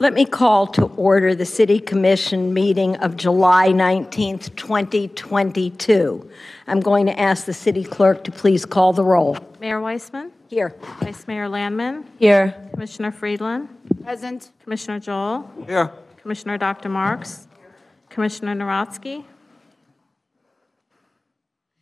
Let me call to order the City Commission meeting of July 19th, 2022. I'm going to ask the city clerk to please call the roll. Mayor Weissman, Here. Vice Mayor Landman, Here. Commissioner Friedland, Present. Commissioner Joel, Here. Commissioner Dr. Marks, Here. Commissioner Narotsky, I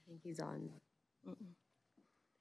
think He's on.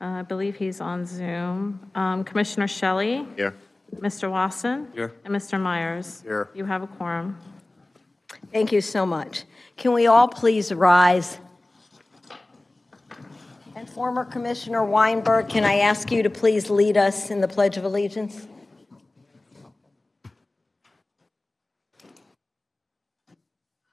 uh, I believe he's on Zoom, um, Commissioner Shelley, Here. Mr. Wasson, Here. and Mr. Myers. Here. You have a quorum. Thank you so much. Can we all please rise? And former Commissioner Weinberg, can I ask you to please lead us in the Pledge of Allegiance?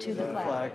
To the flag.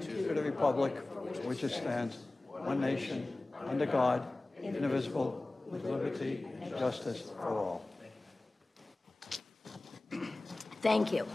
To the republic for which it stands, one nation, under God, indivisible, with liberty and justice for all. Thank you.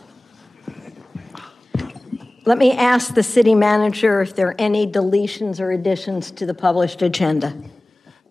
Let me ask the city manager if there are any deletions or additions to the published agenda.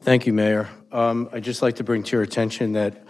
Thank you, Mayor. Um, I'd just like to bring to your attention that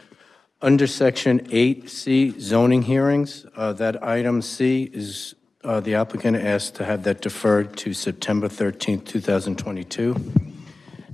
under Section 8C zoning hearings, uh, that item C is, uh, the applicant asked to have that deferred to September 13th, 2022.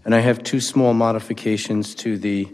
And I have two small modifications to the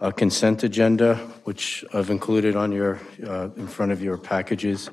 uh, consent agenda, which I've included on your, uh, in front of your packages.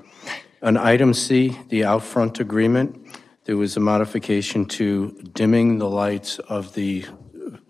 On item C, the out-front agreement, there was a modification to dimming the lights of the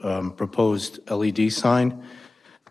um, proposed LED sign,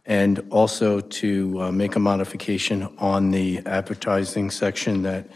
and also to uh, make a modification on the advertising section that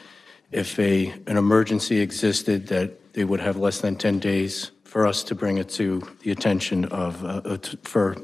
if a, an emergency existed, that they would have less than 10 days for us to bring it to the attention of, uh, uh, for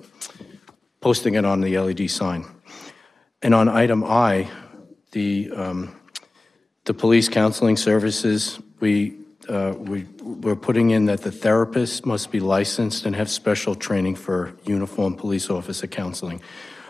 posting it on the LED sign. And on item I, the, um, the police counseling services, we, uh, we, we're putting in that the therapist must be licensed and have special training for uniformed police officer counseling.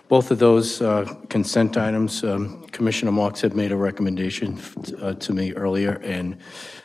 Both of those uh, consent items, um, Commissioner Marks had made a recommendation uh, to me earlier, and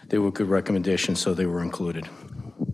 they were good recommendations, so they were included.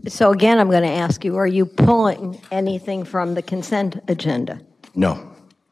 So again, I'm going to ask you, are you pulling anything from the consent agenda? No.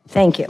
Thank you.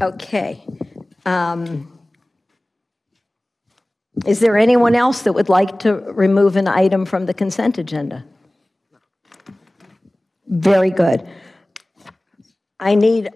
Okay. Um, Is there anyone else that would like to remove an item from the consent agenda? Very good. I need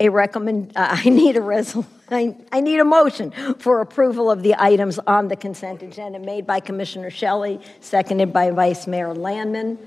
a recommend, uh, I need a resol, I, I need a motion for approval of the items on the consent agenda made by Commissioner Shelley, seconded by Vice Mayor Landman.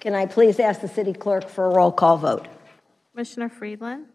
Can I please ask the city clerk for a roll call vote? Commissioner Friedland,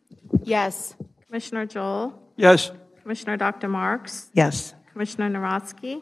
Yes. Commissioner Joel, Yes. Commissioner Dr. Marks, Yes. Commissioner Narotsky,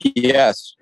Yes.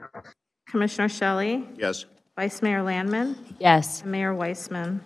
Commissioner Shelley, Yes. Vice Mayor Landman, Yes. and Mayor Weissman.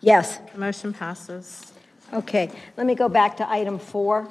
Yes. The motion passes. Okay, let me go back to item four.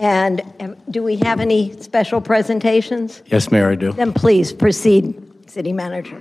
And um, do we have any special presentations? Yes, Mayor, I do. Then please proceed, city manager.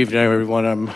Evening, everyone. I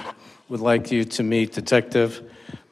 would like you to meet Detective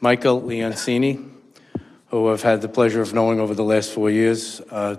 Michael Leoncini, who I've had the pleasure of knowing over the last four years. Uh,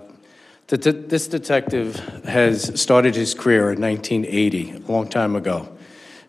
This detective has started his career in 1980, a long time ago,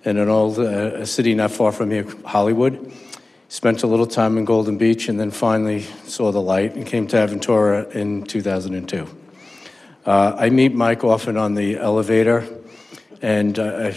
in an old uh, city not far from here, Hollywood. Spent a little time in Golden Beach, and then finally saw the light and came to Aventura in 2002. Uh, I meet Mike often on the elevator, and uh,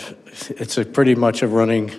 it's a pretty much a running,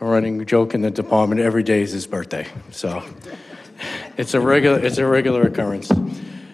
a running joke in the department. Every day is his birthday, so it's a regular, it's a regular occurrence.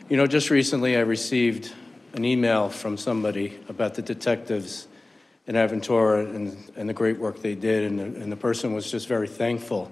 You know, just recently I received an email from somebody about the detectives in Aventura and, and the great work they did, and the, and the person was just very thankful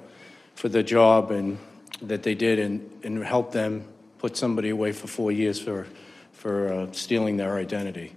for the job and that they did and, and helped them put somebody away for four years for, for uh, stealing their identity.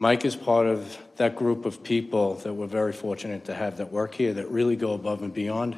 Mike is part of that group of people that we're very fortunate to have that work here that really go above and beyond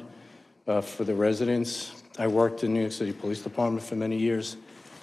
uh, for the residents. I worked in New York City Police Department for many years,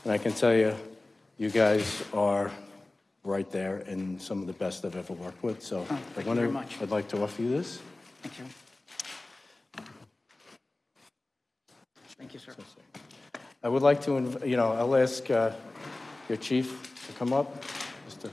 And I can tell you, you guys are right there and some of the best I've ever worked with, so I Oh, thank you wanna- very much. I'd like to offer you this. Thank you. Thank you, sir. I would like to, inv- you know, I'll ask uh, your chief to come up, just to...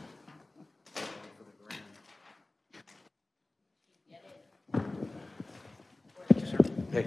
Hey.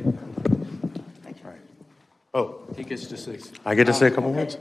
Oh, he gets to say. I get to say a couple words?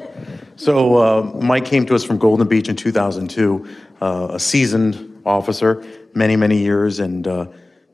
So uh, Mike came to us from Golden Beach in 2002, uh, a seasoned officer, many, many years, and uh,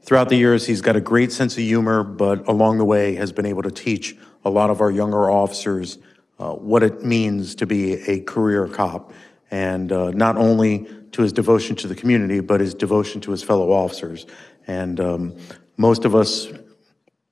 throughout the years, he's got a great sense of humor, but along the way has been able to teach a lot of our younger officers uh, what it means to be a career cop, and uh, not only to his devotion to the community, but his devotion to his fellow officers. And um, most of us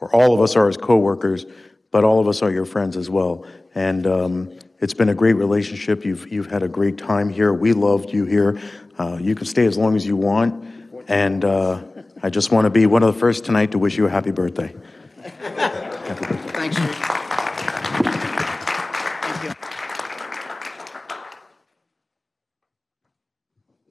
or all of us are his coworkers, but all of us are your friends as well. And um, it's been a great relationship. You've you've had a great time here. We loved you here. Uh, you can stay as long as you want. And uh, I just want to be one of the first tonight to wish you a happy birthday. Happy birthday. Thanks, Chief.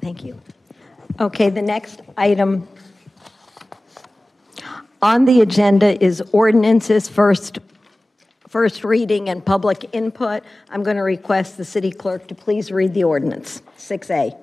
Thank you. Okay, the next item on the agenda is ordinances, first, first reading and public input. I'm going to request the city clerk to please read the ordinance. 6A.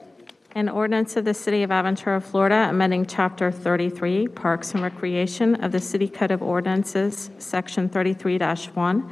An ordinance of the City of Aventura, Florida, amending Chapter 33, Parks and Recreation of the City Code of Ordinances, Section 33-1,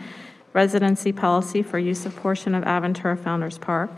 Residency Policy for Use of Portion of Aventura Founder's Park,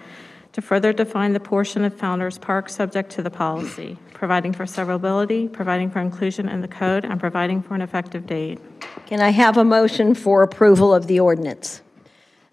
to further define the portion of Founder's Park subject to the policy, providing for severability, providing for inclusion in the code, and providing for an effective date. Can I have a motion for approval of the ordinance?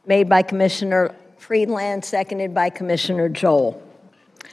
Made by Commissioner Friedland, seconded by Commissioner Joel.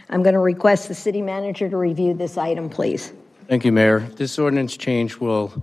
I'm going to request the city manager to review this item, please. Thank you, Mayor. This ordinance change will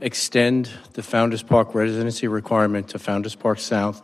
extend the Founder's Park residency requirement to Founder's Park South,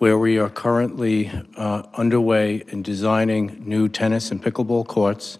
where we are currently uh, underway in designing new tennis and pickleball courts.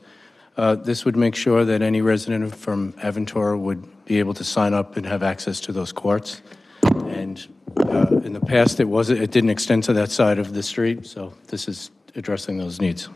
Uh, This would make sure that any resident from Aventura would be able to sign up and have access to those courts. And uh, in the past, it wasn't, it didn't extend to that side of the street, so this is addressing those needs.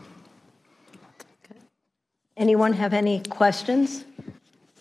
Anyone have any questions,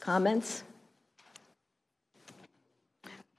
comments?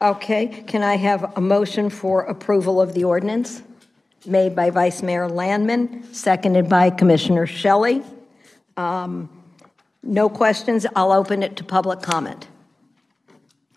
Okay, can I have a motion for approval of the ordinance? Made by Vice Mayor Landman, seconded by Commissioner Shelley. Um, No questions, I'll open it to public comment.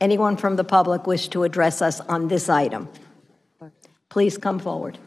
Anyone from the public wish to address us on this item? Please come forward.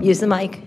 Use the mic.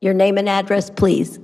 Your name and address, please.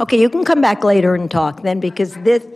Okay, you can come back later and talk then, because this,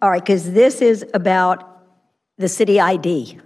all right, because this is about the city ID.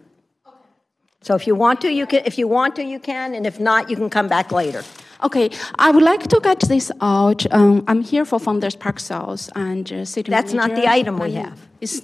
So if you want to, you can, if you want to, you can, and if not, you can come back later. Okay, I would like to get this out. Um, I'm here for Founders Park South and uh, city That's not the item we have. Is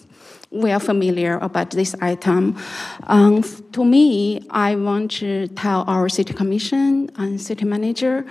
we are familiar about this item. Um, to me, I want to tell our city commission and city manager,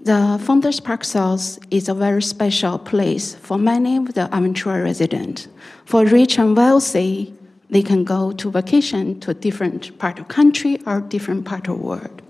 the Founders Park South is a very special place for many of the Aventura residents. For rich and wealthy, they can go to vacation to different part of country or different part of world.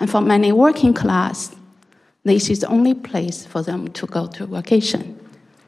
And for many working class, this is the only place for them to go to vacation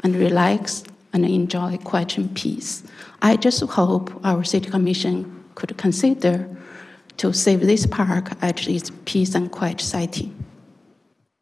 and relax and enjoy quiet and peace. I just hope our city commission could consider to save this park as its peace and quiet city.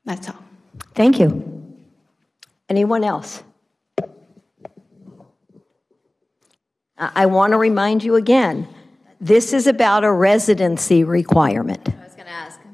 That's all. Thank you. Anyone else? I want to remind you again, this is about a residency requirement.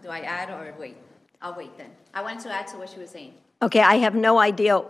Do I add or wait? I'll wait then. I wanted to add to what she was saying. Okay, I have no idea.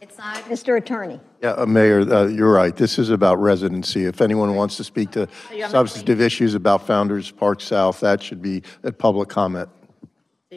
It's not, Mr. Attorney, Yeah, uh, Mayor, uh, you're right. This is about residency. If anyone wants to speak to you to substantive issues about Founder's Park South, that should be a public comment.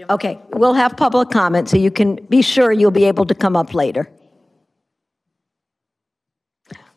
okay, we'll have public comment, so you can be sure you'll be able to come up later.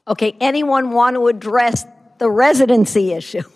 Okay, anyone want to address the residency issue?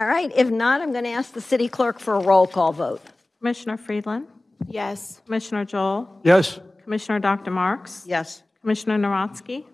All right, if not, I'm going to ask the city clerk for a roll call vote. Commissioner Friedland, Yes. Commissioner Joel, Yes. Commissioner Dr. Marks, Yes. Commissioner Narotsky,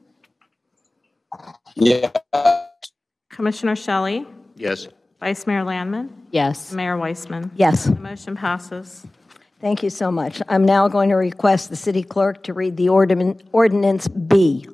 Yeah. Commissioner Shelley, Yes. Vice Mayor Landman, Yes. Mayor Weissman. Yes. The motion passes. Thank you so much. I'm now going to request the city clerk to read the ordin- ordinance B.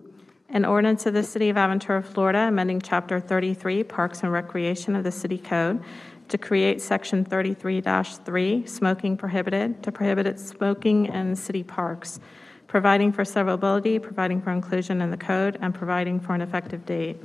An ordinance of the City of Aventura, Florida, amending Chapter 33, Parks and Recreation of the City Code to create Section 33-3, Smoking Prohibited, to prohibit smoking in city parks, providing for severability, providing for inclusion in the code, and providing for an effective date.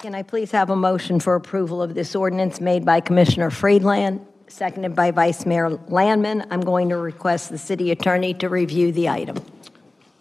Can I please have a motion for approval of this ordinance made by Commissioner Friedland, seconded by Vice Mayor Landman? I'm going to request the city attorney to review the item.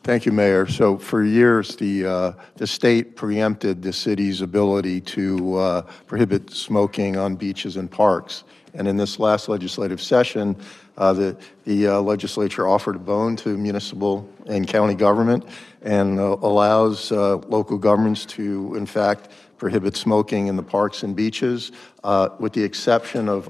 Thank you, Mayor. So for years, the, uh, the state preempted the city's ability to uh, prohibit smoking on beaches and parks. And in this last legislative session, uh, the, the uh, legislature offered a bone to municipal and county government and uh, allows uh, local governments to, in fact, prohibit smoking in the parks and beaches, uh, with the exception of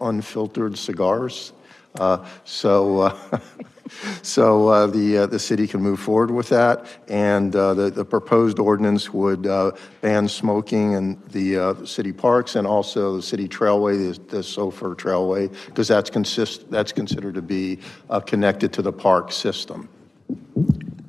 unfiltered cigars. Uh, So, so uh, the, uh, the city can move forward with that, and uh, the, the proposed ordinance would uh, ban smoking in the uh, city parks and also the city trailway, the the Soffer Trailway, because that's consist, that's considered to be uh, connected to the park system.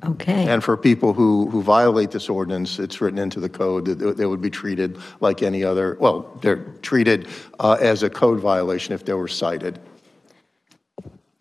Okay. And for people who, who violate this ordinance, it's written into the code that they- they would be treated like any other, well, they're treated uh, as a code violation if they were cited.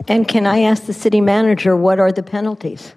And can I ask the city manager, what are the penalties?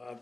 Uh,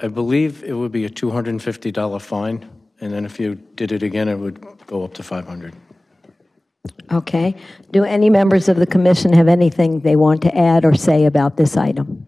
I believe it would be a $250 fine, and then if you did it again, it would go up to 500. Okay. Do any members of the commission have anything they want to add or say about this item?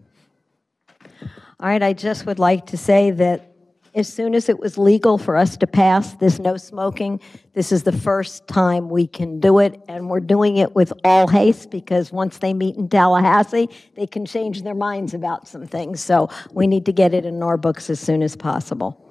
All right, I just would like to say that as soon as it was legal for us to pass this no smoking, this is the first time we can do it, and we're doing it with all haste because once they meet in Tallahassee, they can change their minds about some things. So we need to get it in our books as soon as possible.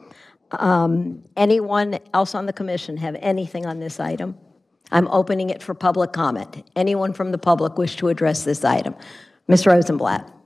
Um, Anyone else on the commission have anything on this item? I'm opening it for public comment. Anyone from the public wish to address this item? Ms. Rosenblatt?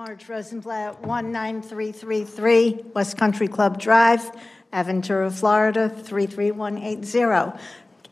Marge Rosenblatt, 19333 West Country Club Drive, Aventura, Florida, 33180.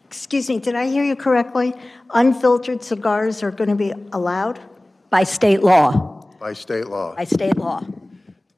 Excuse me, did I hear you correctly? Unfiltered cigars are going to be allowed? By state law, By state law. by state law.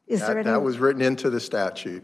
Is there That, any? that was written into the statute.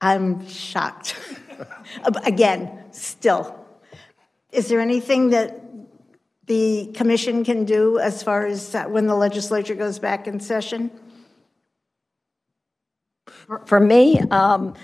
I'm shocked. Again, still. Is there anything that the commission can do as far as when the legislature goes back in session? For me, um,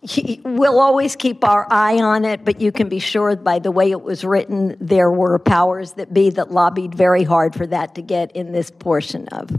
he- we'll always keep our eye on it, but you can be sure by the way it was written, there were powers that be that lobbied very hard for that to get in this portion of,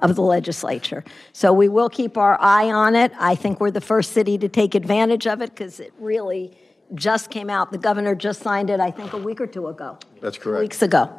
of the legislature. So we will keep our eye on it. I think we're the first city to take advantage of it because it really just came out. The governor just signed it, I think, a week or two ago. That's Two correct. weeks ago.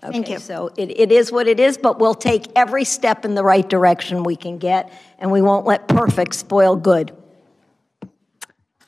Thank you. So it, it is what it is, but we'll take every step in the right direction we can get, and we won't let perfect spoil good.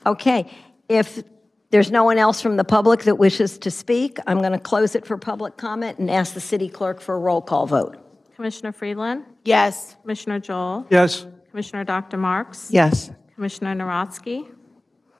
Okay, if there's no one else from the public that wishes to speak, I'm going to close it for public comment and ask the city clerk for a roll call vote. Commissioner Friedland, Yes. Commissioner Joel, Yes. Commissioner Dr. Marks, Yes. Commissioner Narotsky,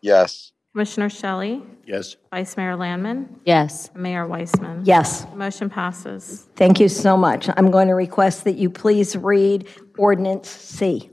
Yes. Commissioner Shelley, Yes. Vice Mayor Landman, Yes. Mayor Weissman. Yes, Motion passes. thank you so much. I'm going to request that you please read ordinance C.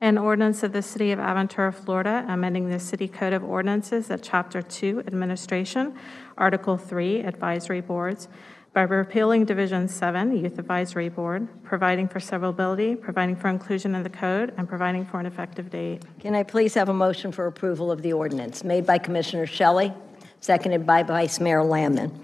An ordinance of the City of Aventura, Florida, amending the City Code of Ordinances at Chapter 2, Administration, Article 3, Advisory Boards, by repealing Division 7, Youth Advisory Board, providing for severability, providing for inclusion in the code, and providing for an effective date. Can I please have a motion for approval of the ordinance? Made by Commissioner Shelley, seconded by Vice Mayor Landman.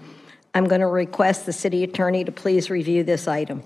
I'm going to request the city attorney to please review this item.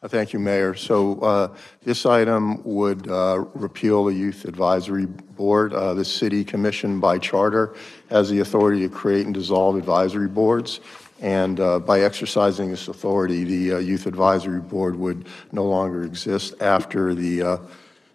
Uh, Thank you, Mayor. So uh, this item would uh, repeal the Youth Advisory Board. Uh, The city commission by charter has the authority to create and dissolve advisory boards. And uh, by exercising this authority, the uh, Youth Advisory Board would no longer exist after the, uh,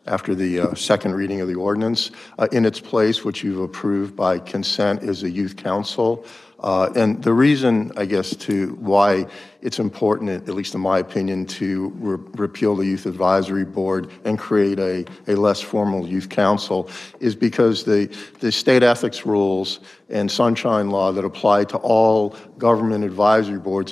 after the uh, second reading of the ordinance. Uh, In its place, which you've approved by consent, is a youth council. Uh, And the reason, I guess, to why it's important, at least in my opinion, to re- repeal the Youth Advisory Board and create a, a less formal youth council is because the, the state ethics rules and sunshine law that apply to all government advisory boards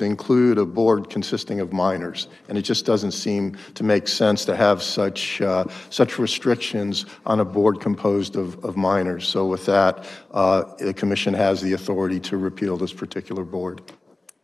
include a board consisting of minors. And it just doesn't seem to make sense to have such, uh, such restrictions on a board composed of, of minors. So with that, uh, the commission has the authority to repeal this particular board.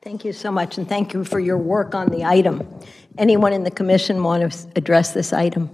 Thank you so much, and thank you for your work on the item. Anyone in the commission want to address this item?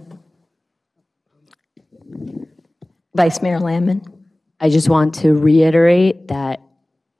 Vice Mayor Landman? I just want to reiterate that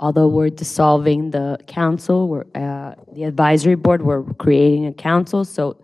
although we're dissolving the council, we're, uh, the advisory board, we're creating a council, so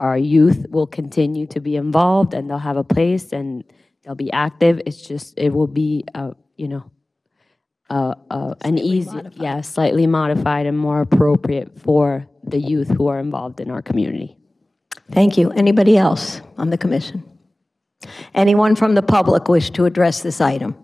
our youth will continue to be involved and they'll have a place and they'll be active. It's just, it will be, uh, you know, uh, uh, an easy, yeah, slightly modified and more appropriate for the youth who are involved in our community. Thank you. Anybody else on the commission? Anyone from the public wish to address this item?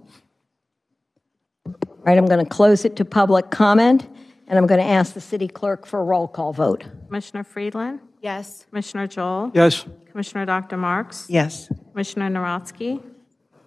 All right, I'm going to close it to public comment, and I'm going to ask the city clerk for a roll call vote. Commissioner Friedland? Yes. Commissioner Joel? Yes. Commissioner Dr. Marks? Yes. Commissioner Narotsky?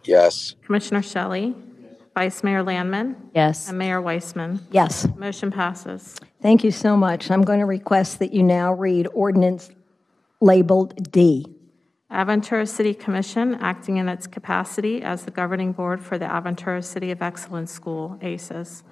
Yes. Commissioner Shelley? Vice Mayor Landman? Yes. And Mayor Weissman? Yes. Motion passes. Thank you so much. I'm going to request that you now read ordinance labeled D. Aventura City Commission, acting in its capacity as the governing board for the Aventura City of Excellence School, ACES.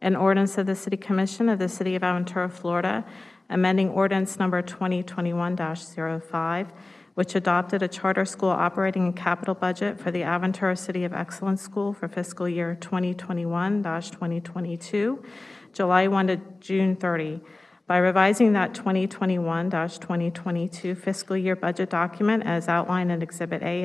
An ordinance of the City Commission of the City of Aventura, Florida, amending ordinance number 2021-05, which adopted a charter school operating and capital budget for the Aventura City of Excellence School for fiscal year 2021-2022, July 1 to June 30, by revising that 2021-2022 fiscal year budget document as outlined in Exhibit A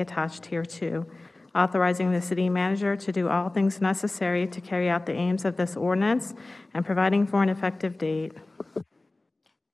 attached here too, authorizing the city manager to do all things necessary to carry out the aims of this ordinance and providing for an effective date.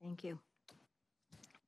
Thank you.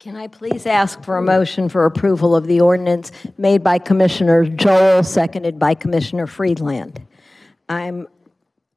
Can I please ask for a motion for approval of the ordinance made by Commissioner Joel, seconded by Commissioner Friedland? I'm,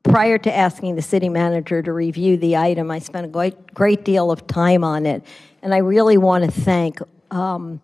prior to asking the city manager to review the item, I spent a great, great deal of time on it, and I really want to thank um,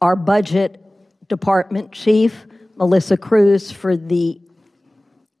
our budget department chief, Melissa Cruz, for the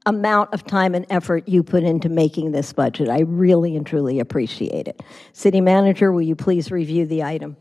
amount of time and effort you put into making this budget. I really and truly appreciate it. City manager, will you please review the item?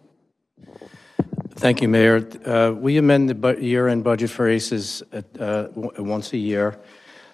Thank you, Mayor. Uh, We amend the bu- year-end budget for ACES at, uh, once a year.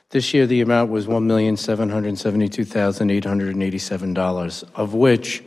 This year, the amount was $1,772,887, of which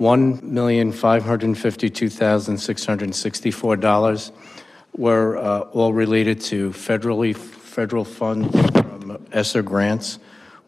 $1,552,664 were uh, all related to federally, federal funds from ESSER grants,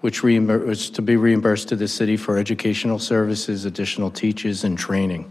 which was to be reimbursed to the city for educational services, additional teachers, and training.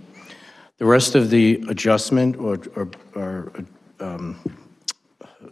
The rest of the adjustment or, or, or um,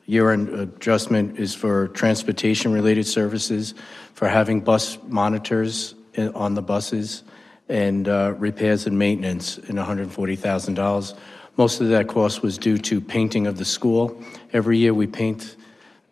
year-end adjustment is for transportation-related services, for having bus monitors on the buses, and uh, repairs and maintenance in $140,000. Most of that cost was due to painting of the school. Every year, we paint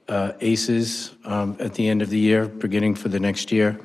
uh, ACES um, at the end of the year, beginning for the next year.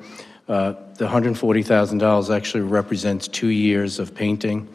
Uh, The $140,000 actually represents two years of painting.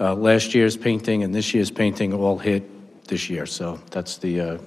Uh, Last year's painting and this year's painting all hit this year, so that's the, uh,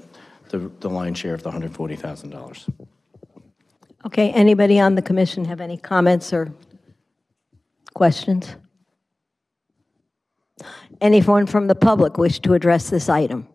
the the lion's share of the $140,000. Okay, anybody on the commission have any comments or questions? Anyone from the public wish to address this item?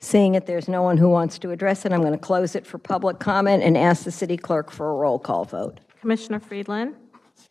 Seeing that there's no one who wants to address it, I'm going to close it for public comment and ask the city clerk for a roll call vote. Commissioner Friedland?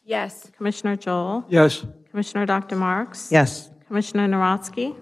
Yes. Commissioner Joel? Yes. Commissioner Dr. Marks? Yes. Commissioner Narotsky?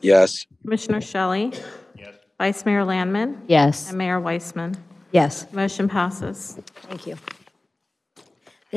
Yes. Commissioner Shelley? Yes. Vice Mayor Landman? Yes. And Mayor Weissman? Yes. Motion passes. Thank you.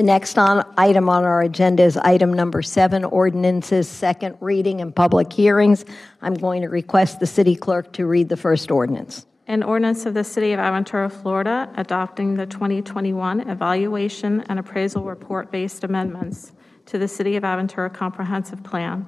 The next on, item on our agenda is item number seven, ordinances, second reading and public hearings. I'm going to request the city clerk to read the first ordinance. An ordinance of the City of Aventura, Florida, adopting the 2021 Evaluation and Appraisal Report-based amendments to the City of Aventura Comprehensive Plan,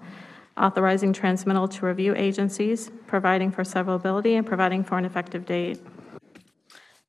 authorizing transmittal to review agencies, providing for severability, and providing for an effective date.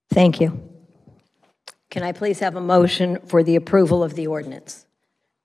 Thank you. Can I please have a motion for the approval of the ordinance?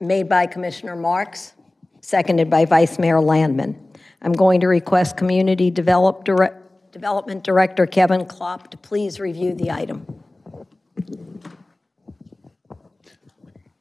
Made by Commissioner Marks, seconded by Vice Mayor Landman. I'm going to request Community Develop Direct- Development Director Kevin Klopp to please review the item.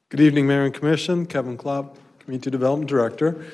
Good evening, Mayor and Commission. Kevin Klopp, Community Development Director.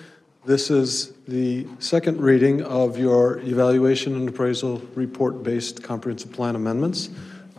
This is the second reading of your evaluation and appraisal report-based comprehensive plan amendments.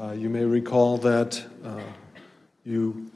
Uh, You may recall that uh, you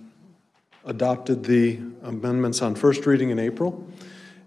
adopted the amendments on first reading in April,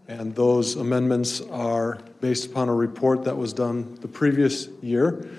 and those amendments are based upon a report that was done the previous year,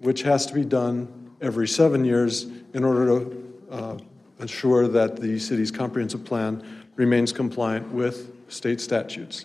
which has to be done every seven years in order to uh, ensure that the city's comprehensive plan remains compliant with state statutes.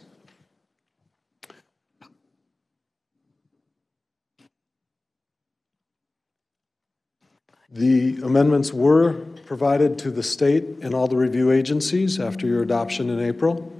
The amendments were provided to the state and all the review agencies after your adoption in April.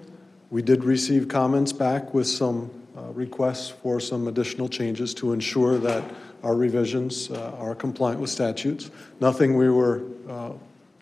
We did receive comments back with some uh, requests for some additional changes to ensure that our revisions uh, are compliant with statutes. Nothing we were uh,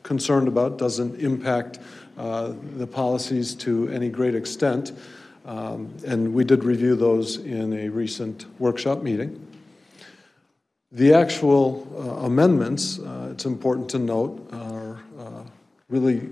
concerned about doesn't impact uh, the policies to any great extent. Um, And we did review those in a recent workshop meeting. The actual uh, amendments, uh, it's important to note, are uh, really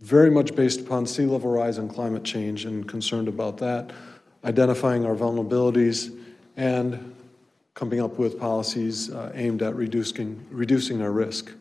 very much based upon sea level rise and climate change and concerned about that, identifying our vulnerabilities, and coming up with policies uh, aimed at reducing, reducing our risk.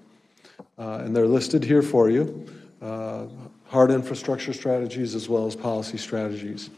Uh, And they're listed here for you, uh, hard infrastructure strategies as well as policy strategies.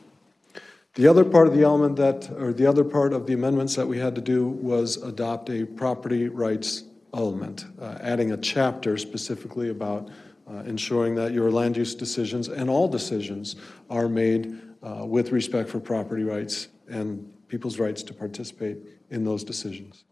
The other part of the element that, or the other part of the amendments that we had to do was adopt a property rights element, uh, adding a chapter specifically about uh, ensuring that your land use decisions and all decisions are made uh, with respect for property rights and people's rights to participate in those decisions.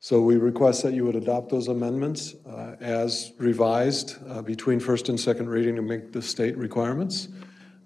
So we request that you would adopt those amendments uh, as revised uh, between first and second reading to make the state requirements.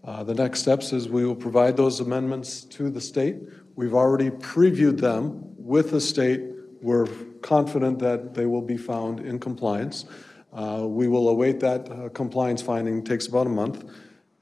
Uh, The next steps is we will provide those amendments to the state. We've already previewed them with the state. We're confident that they will be found in compliance. Uh, We will await that uh, compliance finding, it takes about a month,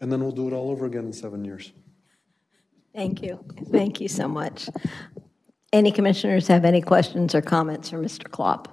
and then we'll do it all over again in seven years. Thank you. Thank you so much. Any commissioners have any questions or comments for Mr. Klopp?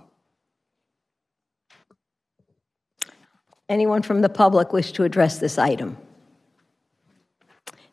Anyone from the public wish to address this item?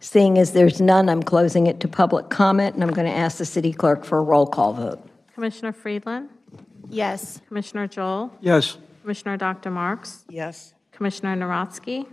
Seeing as there's none, I'm closing it to public comment, and I'm going to ask the city clerk for a roll call vote. Commissioner Friedland? Yes. Commissioner Joel? Yes. Commissioner Dr. Marks? Yes. Commissioner Narotsky?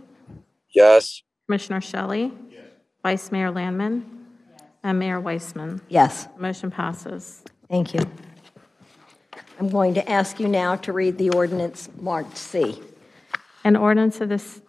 Yes. Commissioner Shelley? Yes. Vice Mayor Landman? And Mayor Weissman. Yes, Motion passes. thank you. I'm going to ask you now to read the ordinance marked C. An ordinance of the C-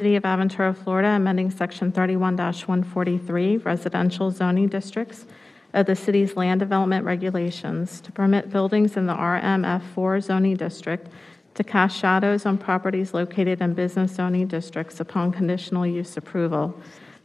City of Aventura, Florida, amending Section 31-143 residential zoning districts of the city's land development regulations to permit buildings in the RMF4 zoning district to cast shadows on properties located in business zoning districts upon conditional use approval,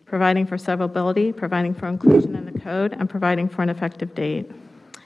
providing for severability, providing for inclusion in the code, and providing for an effective date.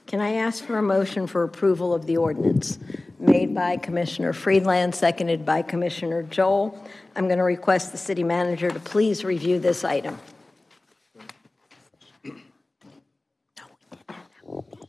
Can I ask for a motion for approval of the ordinance? Made by Commissioner Friedland, seconded by Commissioner Joel. I'm going to request the city manager to please review this item.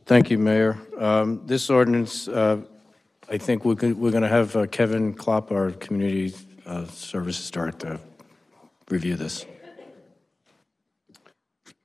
Thank you, Mayor. Um, This ordinance, uh, I think we're we're going to have uh, Kevin Klopp, our Community uh, Services Director, review this.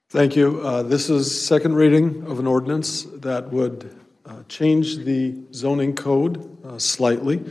Thank you. Uh, This is second reading of an ordinance that would uh, change the zoning code uh, slightly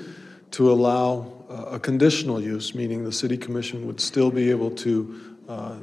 to allow uh, a conditional use, meaning the city commission would still be able to uh,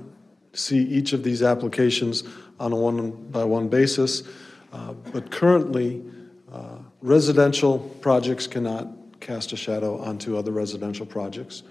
see each of these applications on a one-by-one basis. Uh, But currently, residential projects cannot cast a shadow onto other residential projects.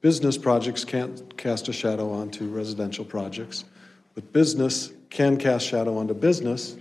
Business projects can't cast a shadow onto residential projects, but business can cast shadow onto business,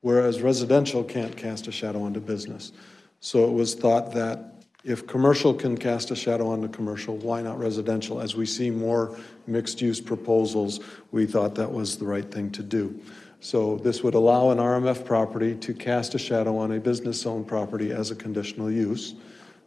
whereas residential can't cast a shadow onto business. So it was thought that if commercial can cast a shadow onto commercial, why not residential? As we see more mixed-use proposals, we thought that was the right thing to do. So this would allow an RMF property to cast a shadow on a business owned property as a conditional use.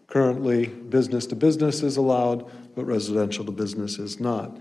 Currently, business to business is allowed, but residential to business is not.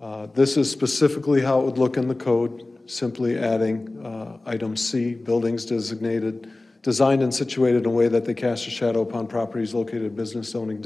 Uh, This is specifically how it would look in the code, simply adding uh, item C, buildings designated, designed and situated in a way that they cast a shadow upon properties located in business zoning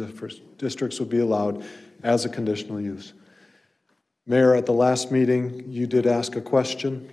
districts would be allowed as a conditional use. Mayor, at the last meeting, you did ask a question.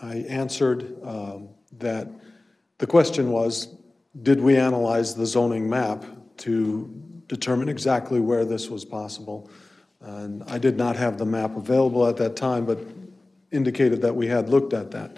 I answered um, that the question was, did we analyze the zoning map to determine exactly where this was possible? And I did not have the map available at that time, but indicated that we had looked at that.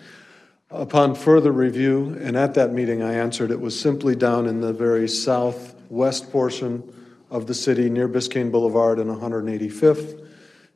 Upon further review, and at that meeting, I answered it was simply down in the very southwest portion of the city near Biscayne Boulevard and 185th.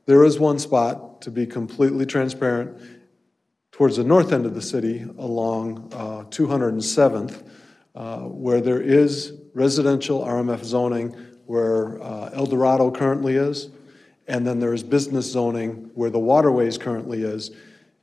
There is one spot, to be completely transparent, towards the north end of the city along uh, 207th, uh, where there is residential RMF zoning where uh, El Dorado currently is, and then there is business zoning where the waterways currently is.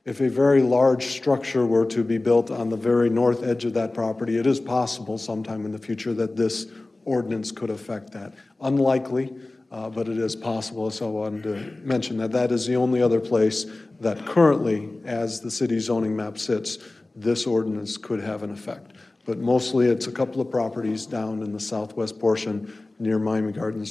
If a very large structure were to be built on the very north edge of that property, it is possible sometime in the future that this ordinance could affect that. Unlikely, uh, but it is possible, so I wanted to mention that. That is the only other place that currently, as the city zoning map sits, this ordinance could have an effect. But mostly, it's a couple of properties down in the southwest portion near Miami Gardens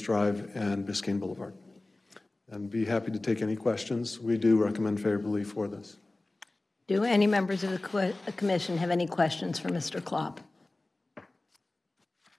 Drive and Biscayne Boulevard. And be happy to take any questions. We do recommend favorably for this. Do any members of the the commission have any questions for Mr. Klopp?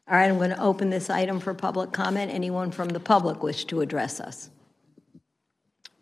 All right, I'm going to open this item for public comment. Anyone from the public wish to address us?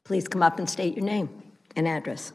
Please come up and state your name and address.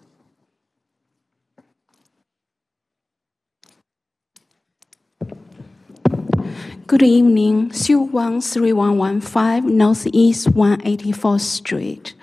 Good evening, Sue Wang, 3115 Northeast 184th Street.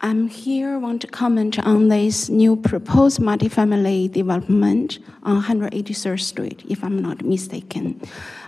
I'm here, want to comment on this new proposed multifamily development on 183rd Street, if I'm not mistaken.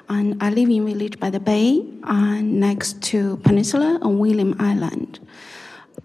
And I live in Village by the Bay, uh, next to Peninsula on William Island.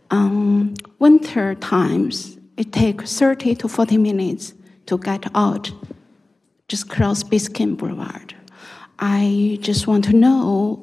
Um, winter times, it takes 30 to 40 minutes to get out, just cross Biscayne Boulevard. I just want to know,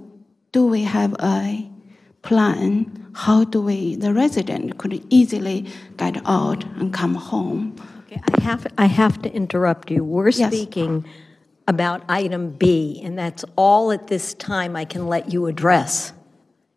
do we have a plan? How do we, the resident could easily get out and come home? Okay, I have, I have to interrupt you. We're Yes. speaking about item B, and that's all at this time I can let you address,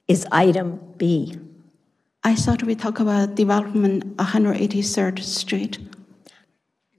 is item B. I thought we talk about development 183rd Street.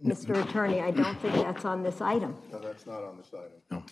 Mr. Attorney, I don't think that's on this item. No, that's not on this item.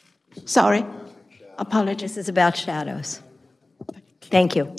Sorry, apologies. This is about shadows. Thank you.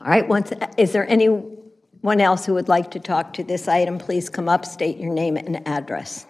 All right, once, is there anyone else who would like to talk to this item? Please come up, state your name and address.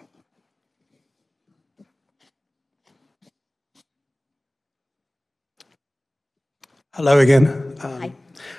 Hello again. Um,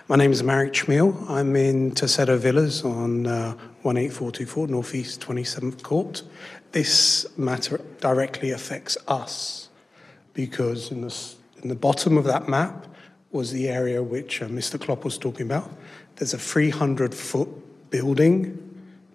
My name is Marek Chmiel. I'm in Tercetto Villas on uh, 18424 Northeast 27th Court. This matter directly affects us because in the, in the bottom of that map was the area which uh, Mr. Klopp was talking about. There's a 300-foot building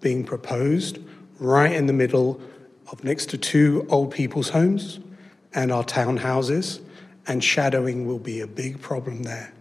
being proposed right in the middle of next to two old people's homes and our townhouses, and shadowing will be a big problem there.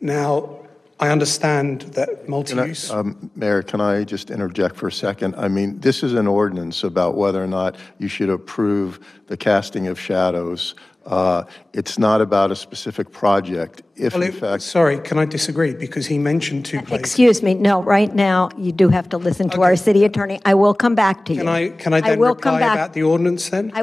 Now, I understand that Can I- multi-use. um, Mayor, can I just interject for a second? I mean, this is an ordinance about whether or not you should approve the casting of shadows. Uh, It's not about a specific project. If Well, in it- fact, Sorry, can I disagree? Because he mentioned two places. Excuse me, no, right now, you do have to listen to our city attorney. I will come back to you. Can I, can I then will come back- about the ordinance then? I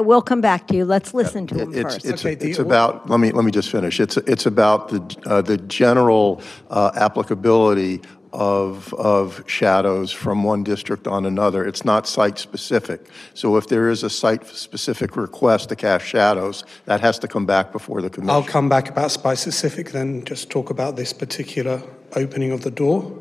will come back to you. Let's listen to him it's, first. it's, Okay, it's about, let me, let me just finish. It's, it's about the, uh, the general uh, applicability of, of shadows from one district on another. It's not site-specific. So if there is a site-specific request to cast shadows, that has to come back before the committee. I'll come back about site specific, then just talk about this particular opening of the door.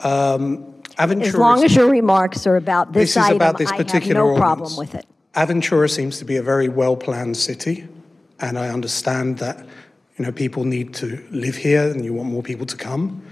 Um, Aventura As long as your remarks are about this This is item, about this I have particular no ordinance. problem with it. Aventura seems to be a very well-planned city, and I understand that, you know, people need to live here and you want more people to come.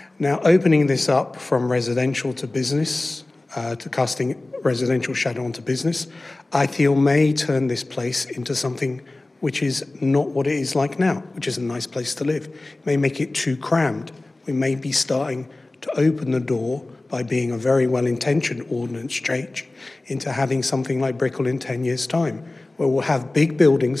Now, opening this up from residential to business, uh, to casting residential shadow onto business, I feel may turn this place into something which is not what it is like now, which is a nice place to live. It may make it too crammed. We may be starting to open the door by being a very well-intentioned ordinance change into having something like Brickell in 10 years' time, where we'll have big buildings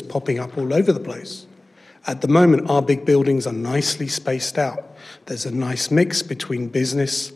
popping up all over the place. At the moment, our big buildings are nicely spaced out. There's a nice mix between business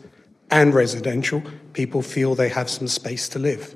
and residential. People feel they have some space to live.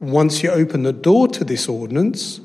Once you open the door to this ordinance,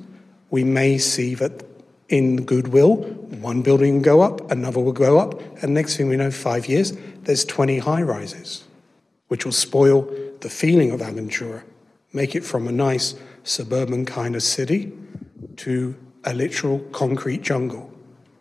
we may see that in goodwill, one building will go up, another will go up, and next thing we know, five years, there's 20 high rises, which will spoil the feeling of Aventura, make it from a nice suburban kind of city to a literal concrete jungle,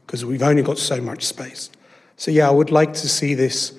because we've only got so much space. So, yeah, I would like to see this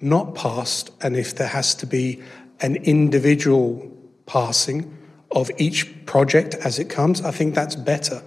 not passed, and if there has to be an individual passing of each project as it comes, I think that's better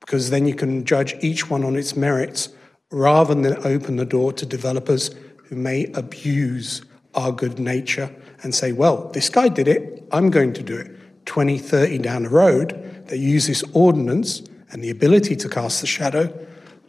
because then you can judge each one on its merits rather than open the door to developers who may abuse our good nature and say, well, this guy did it, I'm going to do it. 20, 30 down the road, they use this ordinance and the ability to cast the shadow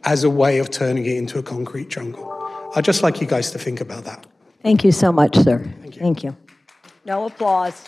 as a way of turning it into a concrete jungle. I'd just like you guys to think about that. Thank you so much, sir. Thank you. No applause.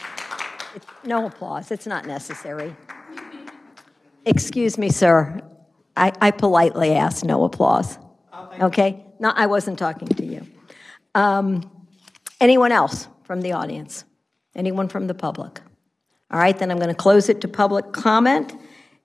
It's- No applause. It's not necessary. Excuse me, sir. I I politely asked no applause. Okay? No, I wasn't talking to you. Um, Anyone else from the audience? Anyone from the public? All right, then I'm going to close it to public comment,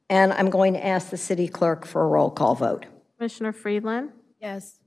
and I'm going to ask the city clerk for a roll call vote. Commissioner Friedland? Yes.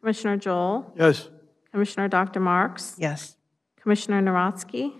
Commissioner Joel? Yes. Commissioner Dr. Marks? Yes. Commissioner Narotsky?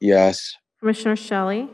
Yes. Commissioner Shelley?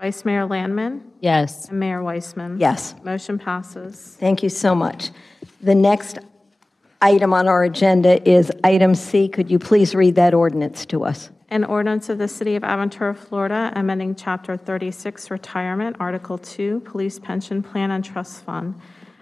Vice Mayor Landman? Yes. And Mayor Weisman? Yes. Motion passes. Thank you so much. The next item on our agenda is item C. Could you please read that ordinance to us? An ordinance of the City of Aventura, Florida, amending Chapter 36 Retirement, Article 2, Police Pension Plan and Trust Fund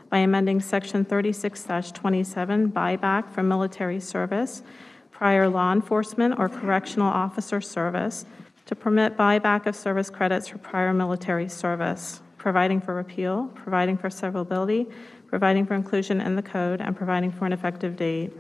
by amending Section 36-27, buyback from military service, prior law enforcement or correctional officer service, to permit buyback of service credits for prior military service, providing for repeal, providing for severability, providing for inclusion in the code, and providing for an effective date.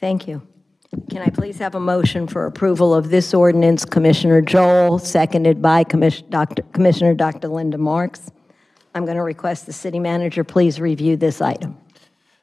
Thank you. Can I please have a motion for approval of this ordinance, Commissioner Joel, seconded by. Commissioner Dr. Linda Marks? I'm going to request the city manager please review this item.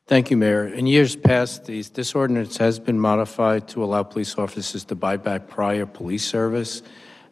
Thank you, Mayor. In years past, these, this ordinance has been modified to allow police officers to buy back prior police service.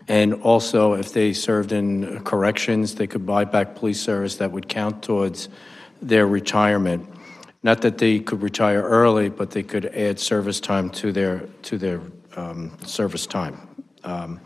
And also, if they served in corrections, they could buy back police service that would count towards their retirement. Not that they could retire early, but they could add service time to their, to their um, service time. Um,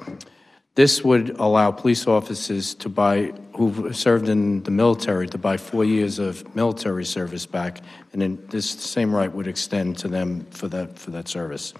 This would allow police officers to buy, who've served in the military, to buy four years of military service back, and then this same right would extend to them for that, for that service.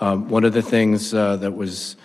Um, One of the things uh, that was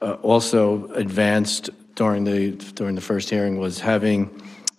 uh, also advanced during the, during the first hearing was having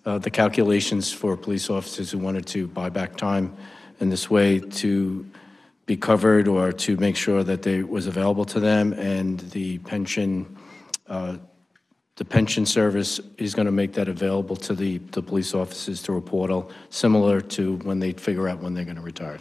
uh, the calculations for police officers who wanted to buy back time in this way to be covered or to make sure that they was available to them, and the pension, uh, the pension service is going to make that available to the, the police officers through a portal, similar to when they figure out when they're going to retire.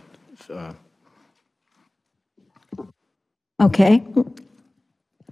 Uh, Okay?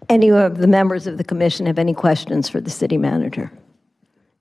Any of the members of the commission have any questions for the city manager?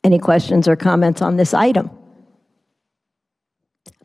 Any questions or comments on this item?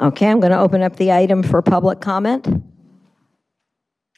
Okay, I'm going to open up the item for public comment.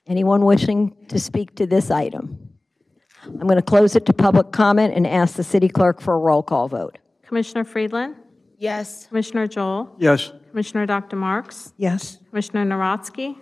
Anyone wishing to speak to this item? I'm going to close it to public comment and ask the city clerk for a roll call vote. Commissioner Friedland? Yes. Commissioner Joel? Yes. Commissioner Dr. Marks? Yes. Commissioner Narotsky?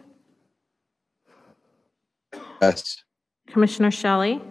Yes. Commissioner Shelley?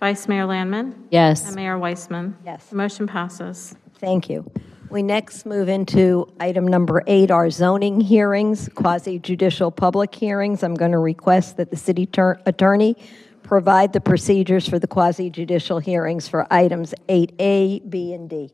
Vice Mayor Landman? Yes. And Mayor Weisman? Yes. The motion passes. Thank you. We next move into item number eight, our zoning hearings, quasi-judicial public hearings. I'm going to request that the city tur- attorney provide the procedures for the quasi-judicial hearings for items 8A, B, and D.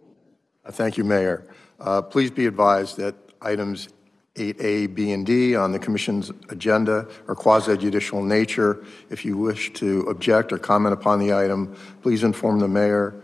Thank you, Mayor. Uh, Please be advised that items 8A, B, and D on the Commission's agenda are quasi-judicial nature. If you wish to object or comment upon the item, please inform the mayor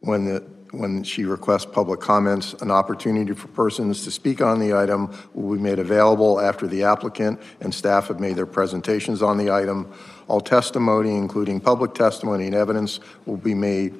when the, when she requests public comments. An opportunity for persons to speak on the item will be made available after the applicant and staff have made their presentations on the item. All testimony, including public testimony and evidence, will be made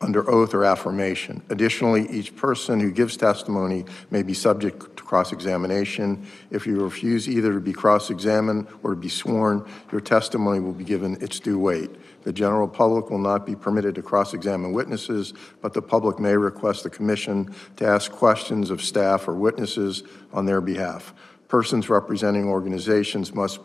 under oath or affirmation. Additionally, each person who gives testimony may be subject to cross-examination. If you refuse either to be cross-examined or to be sworn, your testimony will be given its due weight. The general public will not be permitted to cross-examine witnesses, but the public may request the commission to ask questions of staff or witnesses on their behalf. Persons representing organizations must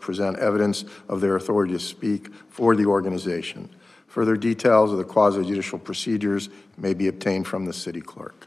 present evidence of their authority to speak for the organization. Further details of the quasi-judicial procedures may be obtained from the city clerk.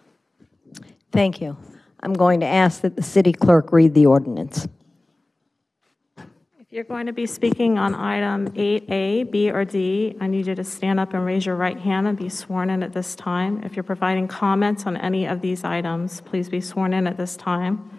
Thank you. I'm going to ask that the city clerk read the ordinance. If you're going to be speaking on item 8A, B, or D, I need you to stand up and raise your right hand and be sworn in at this time. If you're providing comments on any of these items, please be sworn in at this time.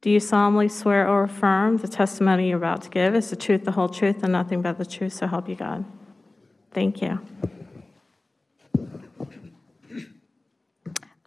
Do you solemnly swear or affirm the testimony you're about to give is the truth, the whole truth, and nothing but the truth, so help you God? Thank you.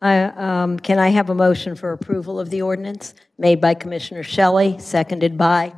I, um, Can I have a motion for approval of the ordinance made by Commissioner Shelley, seconded by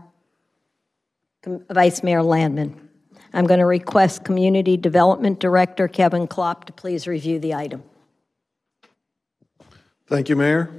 Com- Vice Mayor Landman? I'm going to request Community Development Director Kevin Klopp to please review the item. Thank you, Mayor.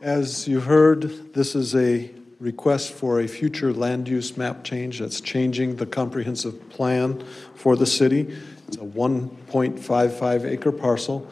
As you heard, this is a request for a future land use map change that's changing the comprehensive plan for the city. It's a 1.55 acre parcel.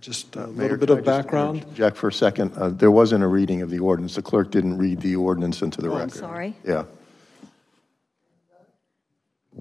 Just a Mayor, little bit can I of just background. Jack, for a second? Uh, There wasn't a reading of the ordinance. The clerk didn't read the ordinance into the Oh, I'm record. sorry. Yeah.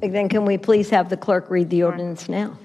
Then can we please have the clerk read the ordinance now?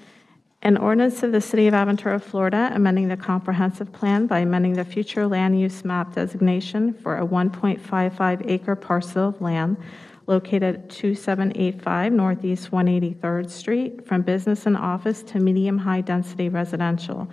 An ordinance of the City of Aventura, Florida, amending the comprehensive plan by amending the future land use map designation for a 1.55 acre parcel of land located at 2785 Northeast 183rd Street from business and office to medium-high density residential,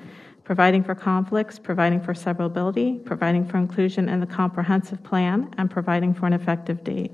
providing for conflicts, providing for severability, providing for inclusion in the comprehensive plan, and providing for an effective date.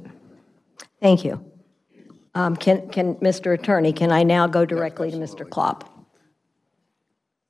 Thank you. Um, Can, can, Mr. Attorney, can I now go directly to Mr. Klopp?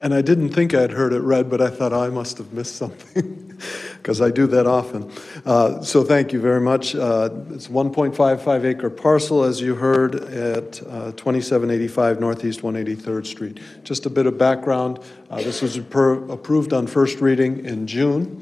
And I didn't think I'd heard it read, but I thought I must have missed something, because I do that often. Uh, So thank you very much. Uh, It's 1.55 acre parcel, as you heard, at uh, 2785 Northeast 183rd Street. Just a bit of background, uh, this was appro- approved on first reading in June.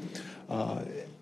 Uh,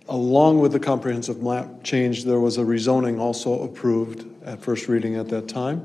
Along with the comprehensive map change, there was a rezoning also approved at first reading at that time.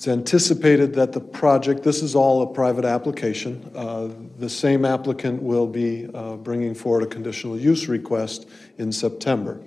It's anticipated that the project, this is all a private application. Uh, The same applicant will be uh, bringing forward a conditional use request in September.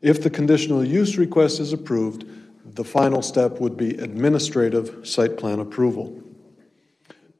If the conditional use request is approved, the final step would be administrative site plan approval.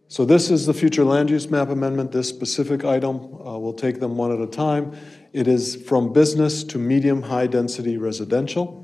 So this is the future land use map amendment. This specific item, uh, we'll take them one at a time. It is from business to medium-high density residential.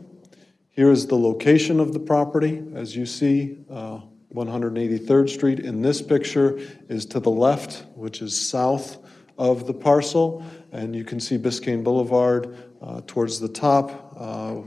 Here is the location of the property. As you see, uh, 183rd Street in this picture is to the left, which is south of the parcel. And you can see Biscayne Boulevard uh, towards the top, uh,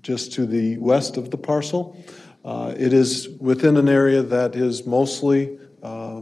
just to the west of the parcel. Uh, It is within an area that is mostly uh,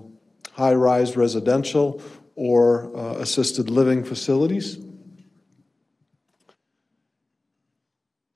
high-rise residential or uh, assisted living facilities.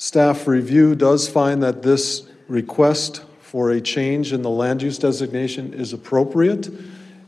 Staff review does find that this request for a change in the land use designation is appropriate.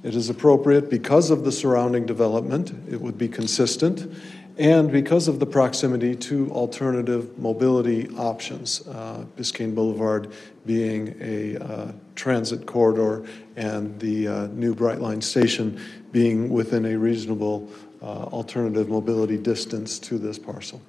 It is appropriate because of the surrounding development. It would be consistent. and because of the proximity to alternative mobility options, uh, Biscayne Boulevard being a uh, transit corridor and the uh, new Brightline station being within a reasonable uh, alternative mobility distance to this parcel.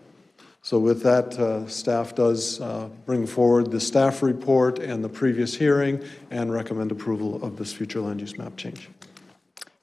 So with that, uh, staff does uh, bring forward the staff report and the previous hearing and recommend approval of this future land use map change.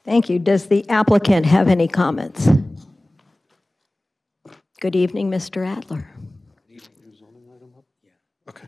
Thank you. Does the applicant have any comments? Good evening, Mr. Adler. Okay.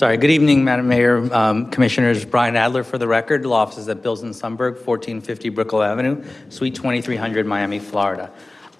Sorry, good evening, Madam Mayor, um, Commissioners. Brian Adler for the record, law offices at Bilzin Sumberg, 1450 Brickell Avenue, Suite 2300, Miami, Florida.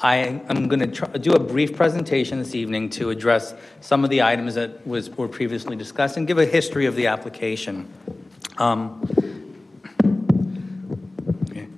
I am going to do a brief presentation this evening to address some of the items that was, were previously discussed and give a history of the application. Um, okay.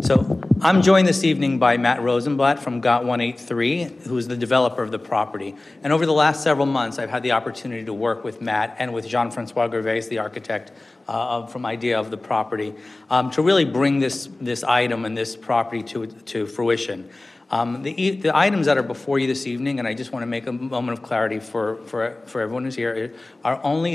So I'm joined this evening by Matt Rosenblatt from GOT 183, who is the developer of the property. And over the last several months, I've had the opportunity to work with Matt and with Jean-Francois Gervais, the architect uh, from idea of the property, um, to really bring this, this item and this property to, to fruition. Um, the, the items that are before you this evening, and I just want to make a moment of clarity for, for, for everyone who's here, are only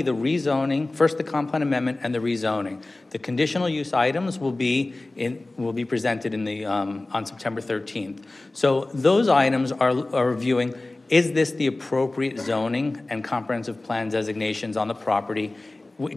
the rezoning, first the comp plan amendment and the rezoning. The conditional use items will be in, will be presented in the, um, on September 13th. So those items are, are reviewing, is this the appropriate zoning and comprehensive plan designations on the property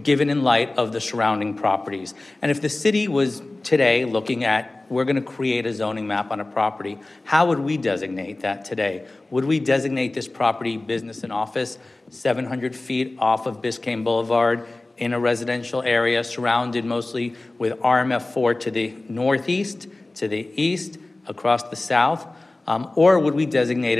given in light of the surrounding properties. And if the city was today looking at, we're going to create a zoning map on a property, how would we designate that today? Would we designate this property business and office 700 feet off of Biscayne Boulevard in a residential area surrounded mostly with RMF4 to the northeast, to the east, across the south? Um, or would we designate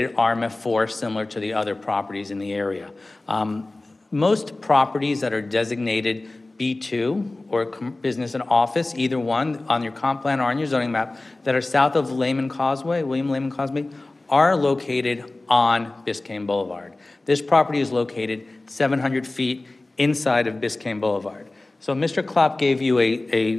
it RMF4 similar to the other properties in the area? Um, most properties that are designated B2 or business and office, either one on your comp plan or on your zoning map, that are south of Lehman Causeway, William Lehman Causeway, are located on Biscayne Boulevard. This property is located 700 feet inside of Biscayne Boulevard. So Mr. Klopp gave you a, a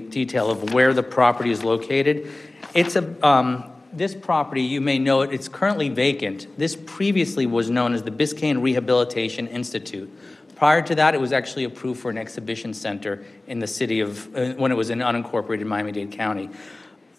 detail of where the property is located. It's a, um, this property, you may know it, it's currently vacant. This previously was known as the Biscayne Rehabilitation Institute. Prior to that, it was actually approved for an exhibition center in the city of, uh, when it was in unincorporated Miami-Dade County.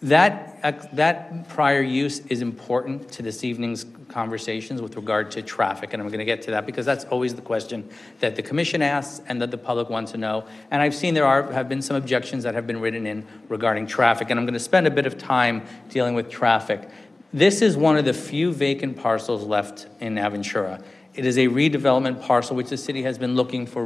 That, uh, that prior use is important to this evening's conversations with regard to traffic, and I'm going to get to that because that's always the question that the commission asks and that the public wants to know. And I've seen there are, have been some objections that have been written in regarding traffic, and I'm going to spend a bit of time dealing with traffic. This is one of the few vacant parcels left in Aventura. It is a redevelopment parcel, which the city has been looking for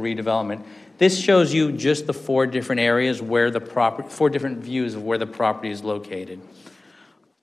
redevelopment. This shows you just the four different areas where the property, four different views of where the property is located.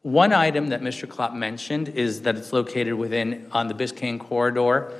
One item that Mr. Klopp mentioned is that it's located within, on the Biscayne corridor.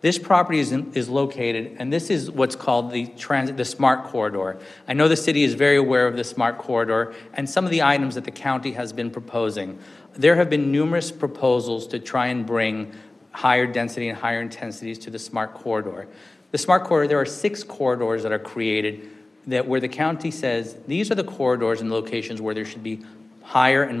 This property is, in, is located, and this is what's called the transit, the smart corridor. I know the city is very aware of the smart corridor and some of the items that the county has been proposing. There have been numerous proposals to try and bring higher density and higher intensities to the smart corridor. The smart corridor, there are six corridors that are created that where the county says these are the corridors and locations where there should be higher and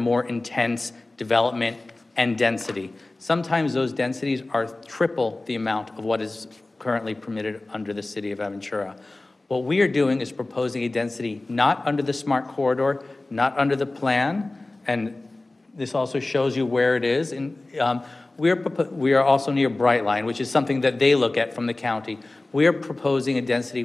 more intense development and density. Sometimes those densities are triple the amount of what is currently permitted under the city of Aventura. What we are doing is proposing a density not under the smart corridor, not under the plan, and this also shows you where it is. In, um, we're, we are also near Brightline, which is something that they look at from the county. We are proposing a density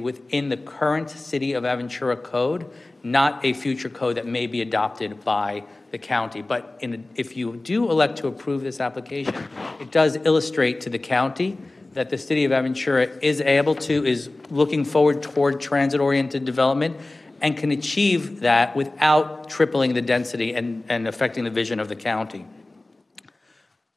within the current City of Aventura code, not a future code that may be adopted by the county. But a, if you do elect to approve this application, it does illustrate to the county that the City of Aventura is able to, is looking forward toward transit-oriented development and can achieve that without tripling the density and, and affecting the vision of the county.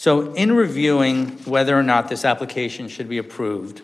So in reviewing whether or not this application should be approved,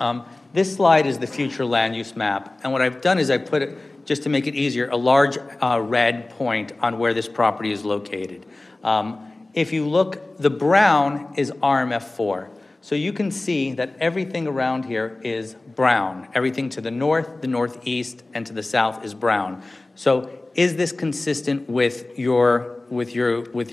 um, this slide is the future land use map. And what I've done is I put it, just to make it easier, a large uh, red point on where this property is located. Um, if you look, the brown is RMF4. So you can see that everything around here is brown. Everything to the north, the northeast, and to the south is brown. So is this consistent with your, with your, with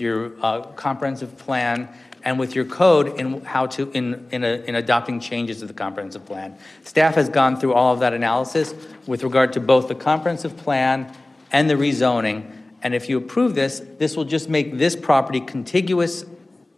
your uh, comprehensive plan and with your code in how to, in, in, a, in adopting changes to the comprehensive plan? Staff has gone through all of that analysis with regard to both the comprehensive plan and the rezoning. And if you approve this, this will just make this property contiguous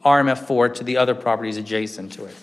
RMF4 to the other properties adjacent to it.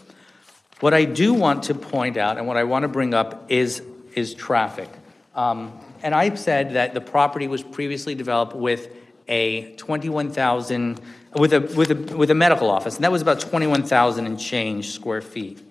What I do want to point out and what I want to bring up is, is traffic. Um, and I've said that the property was previously developed with a 21,000, with a, with a, with a medical office, and that was about 21,000 and change square feet.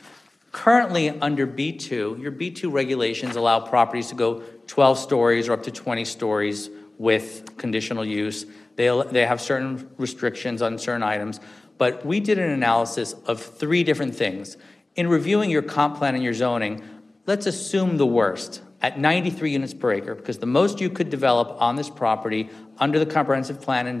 Currently, under B2, your B2 regulations allow properties to go 12 stories or up to 20 stories with conditional use. They, they have certain restrictions on certain items, but we did an analysis of three different things. In reviewing your comp plan and your zoning, let's assume the worst at 93 units per acre, because the most you could develop on this property under the comprehensive plan and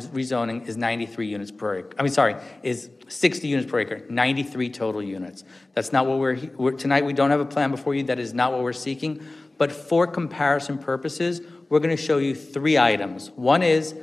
rezoning is 93 units per acre. I mean, sorry, is 60 units per acre, 93 total units. That's not what we're, we're tonight. We don't have a plan before you. That is not what we're seeking. But for comparison purposes, we're going to show you three items. One is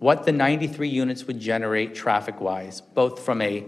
what the 93 units would generate traffic-wise, both from a,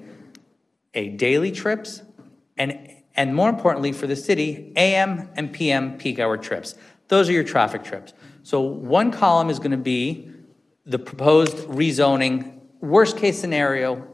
a daily trips and and more importantly for the city, AM and PM peak hour trips. Those are your traffic trips. So one column is going to be the proposed rezoning, worst case scenario,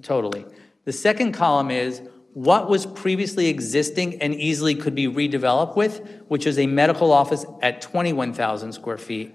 totally. The second column is what was previously existing and easily could be redeveloped with, which is a medical office at 21,000 square feet.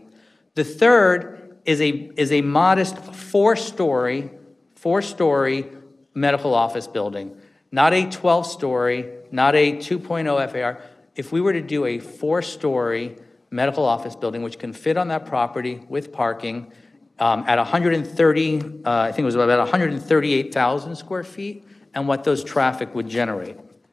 The third is a, is a modest four-story, four-story medical office building not a 12 story, not a 2.0 FAR. If we were to do a four story medical office building, which can fit on that property with parking um, at 130, uh, I think it was about 138,000 square feet, and what those traffic would generate.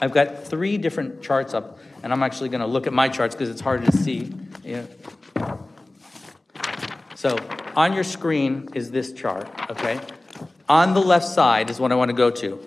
I've got three different charts up, and I'm actually going to look at my charts because it's hard to see. Yeah. So on your screen is this chart, okay? On the left side is what I want to go to.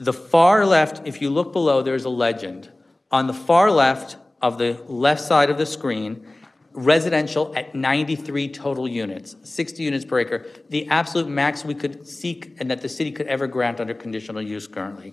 The far left, if you look below, there's a legend. On the far left of the left side of the screen, residential at 93 total units, 60 units per acre, the absolute max we could seek and that the city could ever grant under conditional use currently.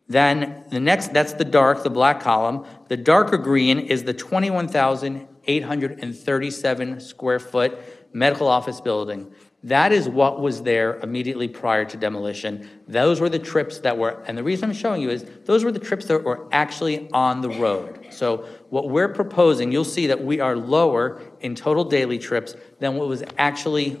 Then the next, that's the dark, the black column. The darker green is the 21,837 square foot medical office building. That is what was there immediately prior to demolition. Those were the trips that were, and the reason I'm showing you is those were the trips that were actually on the road. So what we're proposing, you'll see that we are lower in total daily trips than what was actually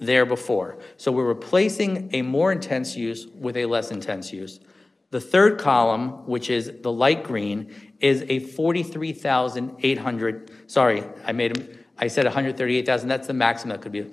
there before. So we're replacing a more intense use with a less intense use. The third column, which is the light green, is a 43,800, sorry, I made, I said 138,000, that's the maximum that could be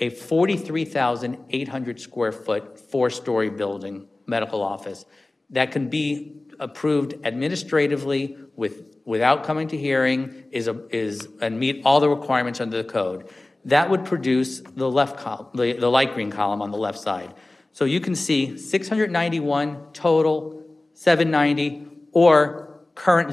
a 43,800 square foot, four story building medical office that can be approved administratively with, without coming to hearing is, a, is, and meet all the requirements under the code. That would produce the left the, the light green column on the left side. So you can see 691 total, 790, or current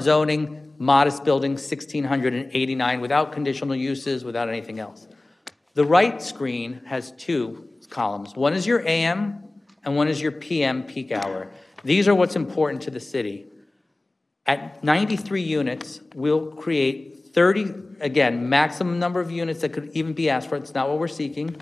zoning, modest building, 1,689 without conditional uses, without anything else. The right screen has two columns. One is your AM and one is your PM peak hour. These are what's important to the city. At 93 units, we'll create 30, again, maximum number of units that could even be asked for. It's not what we're seeking.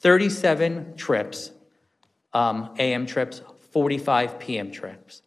37 trips, um, AM trips, 45 PM trips.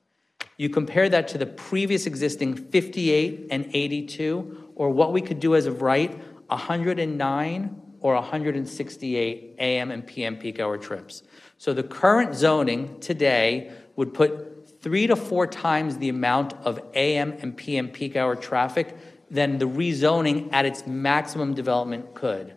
You compare that to the previous existing 58 and 82, or what we could do as of right, 109 or 168 AM and PM peak hour trips. So the current zoning today would put three to four times the amount of AM and PM peak hour traffic than the rezoning at its maximum development could.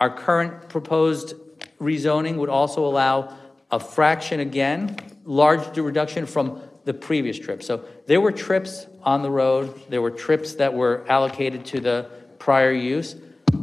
Our current proposed rezoning would also allow a fraction again, large reduction from the previous trip. So there were trips on the road, there were trips that were allocated to the prior use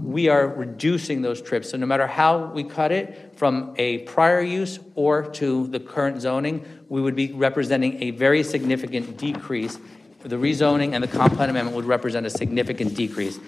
we are reducing those trips. So no matter how we cut it, from a prior use or to the current zoning, we would be representing a very significant decrease. The rezoning and the comp plan amendment would represent a significant decrease.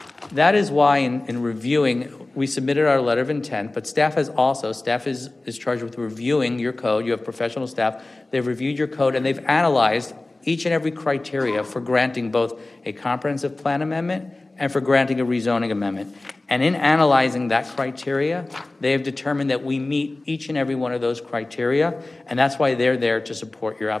That is why in, in reviewing, we submitted our letter of intent, but staff has also, staff is, is charged with reviewing your code. You have professional staff. They've reviewed your code and they've analyzed each and every criteria for granting both a comprehensive plan amendment and for granting a rezoning amendment. And in analyzing that criteria, they have determined that we meet each and every one of those criteria, and that's why they're there to support your,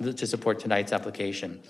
to support tonight's application.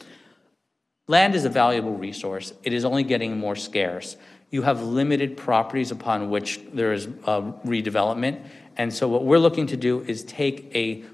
Land is a valuable resource. It is only getting more scarce. You have limited properties upon which there is uh, redevelopment. And so what we're looking to do is take a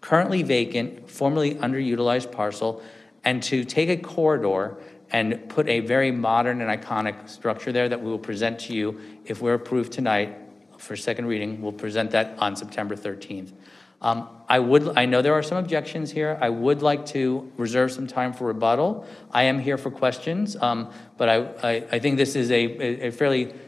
currently vacant, formerly underutilized parcel, and to take a corridor and put a very modern and iconic structure there that we will present to you if we're approved tonight for second reading. We'll present that on September 13th. Um, I would, I know there are some objections here. I would like to reserve some time for rebuttal. I am here for questions, um, but I, I, I think this is a, a fairly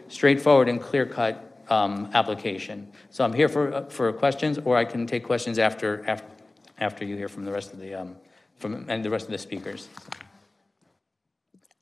straightforward and clear-cut um, application. So I'm here for, for questions, or I can take questions after, after, after you hear from the rest of the, um, from, and the rest of the speakers.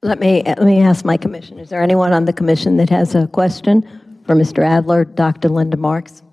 Let me, let me ask my commission, is there anyone on the commission that has a question for Mr. Adler, Dr. Linda Marks?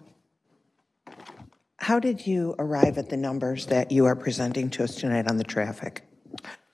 How did you arrive at the numbers that you are presenting to us tonight on the traffic?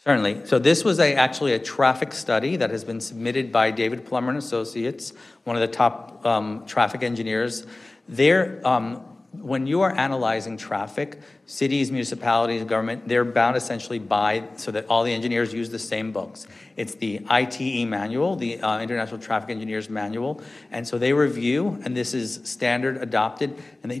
Certainly. So this was a, actually a traffic study that has been submitted by David Plummer and Associates, one of the top um, traffic engineers. They're, um, when you are analyzing traffic, cities, municipalities, government, they're bound essentially by, so that all the engineers use the same books. It's the ITE manual, the uh, International Traffic Engineers Manual. And so they review, and this is standard adopted, and they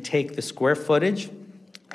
take the square footage,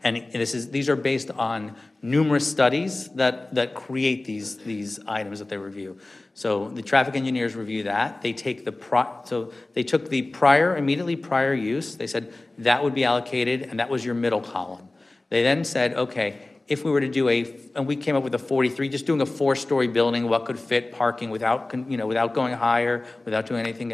and this is, these are based on numerous studies that, that create these, these items that they review. So the traffic engineers review that. They take the pro, so they took the prior, immediately prior use. They said that would be allocated, and that was your middle column. They then said, okay, if we were to do a, and we came up with a 43, just doing a four-story building, what could fit parking without, you know, without going higher, without doing anything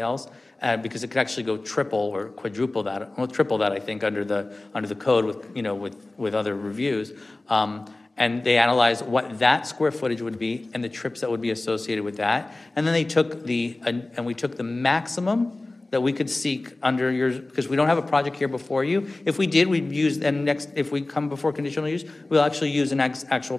else? Uh, because it could actually go triple or quadruple that, well, triple that, I think, under the, under the code with, you know, with, with other reviews. Um, and they analyzed what that square footage would be and the trips that would be associated with that. And then they took the, and we took the maximum that we could seek under yours, because we don't have a project here before you. If we did, we'd use, and next, if we come before conditional use, we'll actually use an ex- actual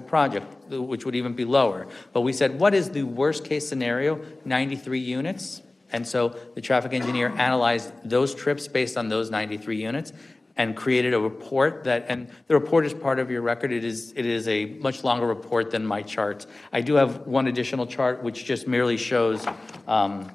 project, which would even be lower. But we said, what is the worst-case scenario? 93 units. And so the traffic engineer analyzed those trips based on those 93 units and created a report that, and the report is part of your record. It is, it is a much longer report than my charts. I do have one additional chart which just merely shows, um,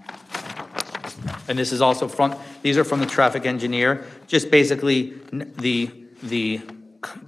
and this is also from, these are from the traffic engineer, just basically the, the,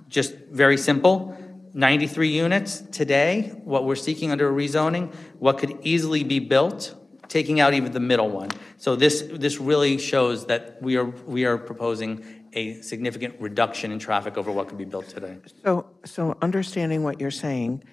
just very simple, 93 units today, what we're seeking under a rezoning, what could easily be built, taking out even the middle one. So this, this really shows that we are, we are proposing a significant reduction in traffic over what could be built today. So, so understanding what you're saying,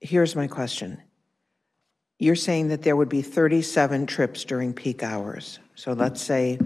here's my question. You're saying that there would be 37 trips during peak hours. So let's say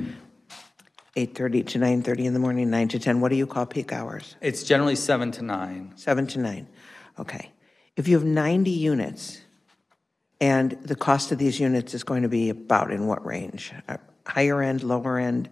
8:30 to 9:30 in the morning, 9 to 10. What do you call peak hours? It's generally seven to nine. 7 to 9. Okay. If you have 90 units, and the cost of these units is going to be about in what range? Uh, Higher end, lower end?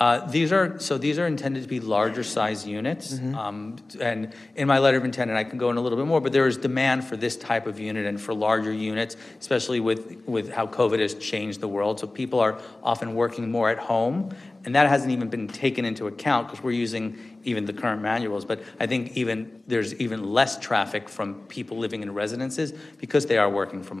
Uh, These are, so these are intended to be larger size units. Um, And in my letter of intent, and I can go in a little bit more, but there is demand for this type of unit and for larger units, especially with, with how COVID has changed the world. So people are often working more at home, and that hasn't even been taken into account because we're using even the current manuals. But I think even, there's even less traffic from people living in residences because they are working from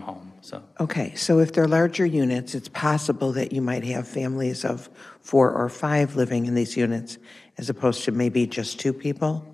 home, so. Okay, so if they're larger units, it's possible that you might have families of four or five living in these units as opposed to maybe just two people?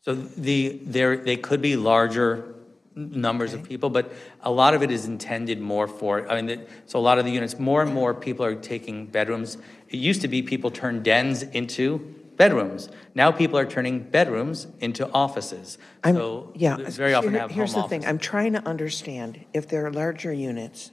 So the, there, they could be larger numbers of people, but a lot of it is intended more for, I mean, so a lot of the units, more and more people are taking bedrooms. It used to be people turned dens into bedrooms. Now people are turning bedrooms into offices. I'm- So Yeah. very often here- have home Here's the offices. thing, I'm trying to understand, if they're larger units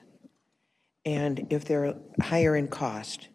and if they're higher in cost,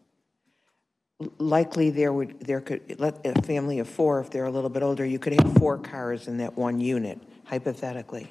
likely there would, there could, let, a family of four, if they're a little bit older, you could have four cars in that one unit, hypothetically.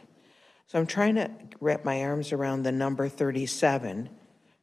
So I'm trying to wrap my arms around the number 37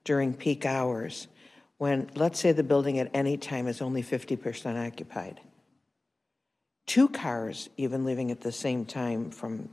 during peak hours, when, let's say the building at any time is only 50% occupied. Two cars even leaving at the same time from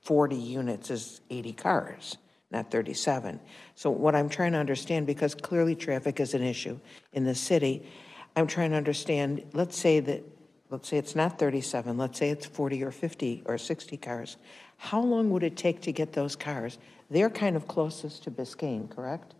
40 units is 80 cars, not 37. So what I'm trying to understand, because clearly traffic is an issue in the city, I'm trying to understand, let's say that, let's say it's not 37, let's say it's 40 or 50 or 60 cars. How long would it take to get those cars? They're kind of closest to Biscayne, correct?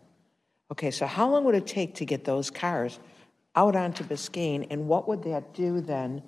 Okay, so how long would it take to get those cars out onto Biscayne, and what would that do then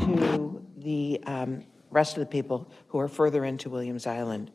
to the um, rest of the people who are further into Williams Island?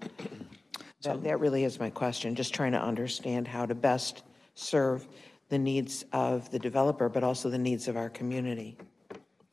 That, that really is my question, just trying to understand how to best serve the needs of the developer, but also the needs of our community.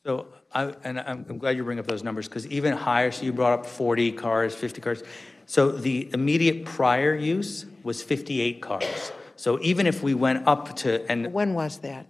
So, I, and I'm, I'm glad you bring up those numbers, because even higher, so you brought up 40 cars, 50 cars. So the immediate prior use was 58 cars. So even if we went up to, and When was that?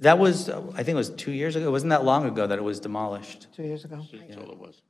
that was, uh, I think it was two years ago, it wasn't that long ago that it was demolished. Two years ago?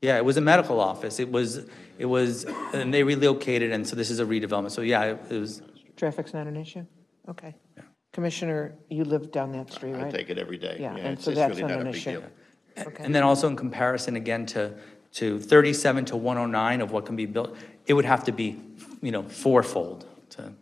Yeah, it was a medical office. It was, it was, and they relocated, and so this is a redevelopment. So yeah, it it was, Traffic's not an issue? Okay. Commissioner, you live down that street, right? I take it every day. Yeah, Yeah, and it's- so it's that's really not not a an big issue. deal. Okay. and then also in comparison again to, to 37 to 109 of what can be built, it would have to be, you know, fourfold to.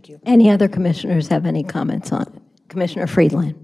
Thank you. Any other commissioners have any comments on it? Commissioner Friedland?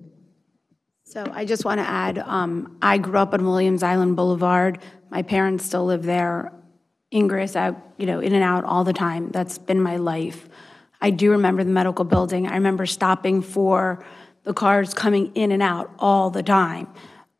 So I just want to add, um, I grew up on Williams Island Boulevard. My parents still live there. Ingress, I, you know, in and out all the time. That's been my life. I do remember the medical building. I remember stopping for the cars coming in and out all the time.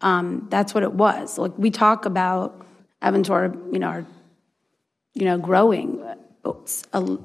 Um, that's what it was. Like, we talk about Aventura, you know, our, you know, growing. but s- a-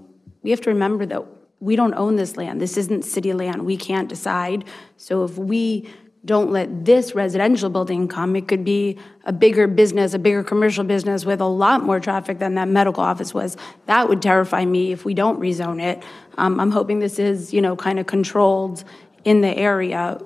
We have to remember that we don't own this land. This isn't city land. We can't decide. So if we don't let this residential building come, it could be a bigger business, a bigger commercial business with a lot more traffic than that medical office was. That would terrify me if we don't rezone it. Um, I'm hoping this is, you know, kind of controlled in the area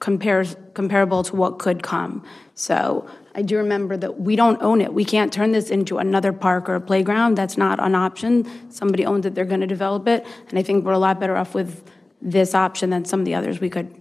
compares, comparable to what could come. So I do remember that we don't own it. We can't turn this into another park or a playground. That's not an option. Somebody owns it, they're going to develop it. And I think we're a lot better off with this option than some of the others we could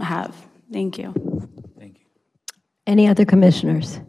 have. Thank you. Thank you. Any other commissioners?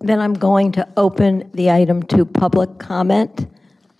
Then I'm going to open the item to public comment.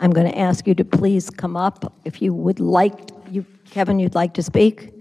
I'm going to ask you to please come up if you would like, you, Kevin, you'd like to speak?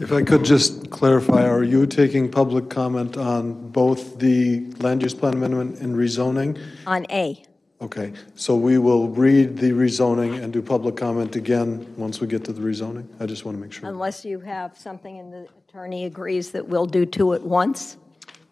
If I could just clarify, are you taking public comment on both the land use plan amendment and rezoning? On A. Okay, so we will read the rezoning and do public comment again once we get to the rezoning? I just want to make sure. Unless you have something and the attorney agrees that we'll do two at once?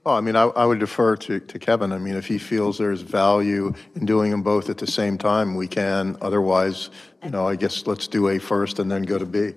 Oh, I mean, I, I would defer to, to Kevin. I mean, if he feels there's value in doing them both at the same time, we can. Otherwise, you know, I guess let's do A first and then go to B.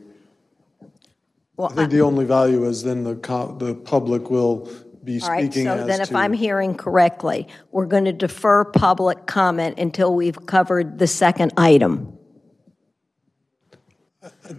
I think the only value is then the, co- the public will be All right, speaking so as then if to- I'm hearing correctly, we're going to defer public comment until we've covered the second item.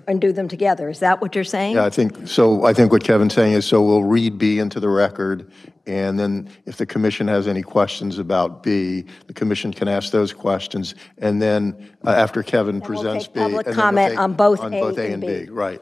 And do them together, is that what you're saying? Yeah, I think, so I think what Kevin's saying is, so we'll read B into the record, and then if the commission has any questions about B, the commission can ask those questions, and then uh, after Kevin we'll presents take B. public and then we'll comment take- on both On A both A and and B. B, right.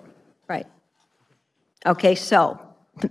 Right. Okay, so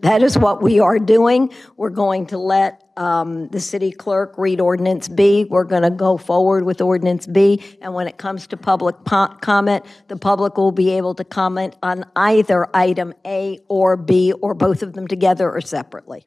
that is what we are doing. We're going to let um, the city clerk read ordinance B. We're going to go forward with ordinance B, and when it comes to public comment, the public will be able to comment on either item A or B, or both of them together or separately.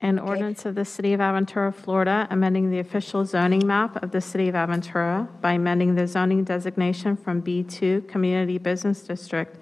An ordinance of the City of Aventura, Florida, amending the official zoning map of the City of Aventura by amending the zoning designation from B2 Community Business District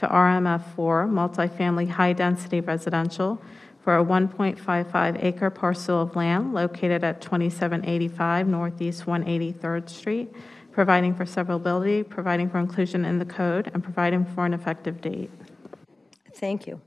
to RMF4 Multifamily High Density Residential for a 1.55 acre parcel of land located at 2785 Northeast 183rd Street, providing for severability, providing for inclusion in the code, and providing for an effective date. Thank you.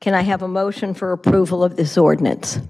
Can I have a motion for approval of this ordinance?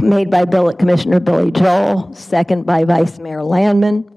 Made by Bill- Commissioner Billy Joel, second by Vice Mayor Landman.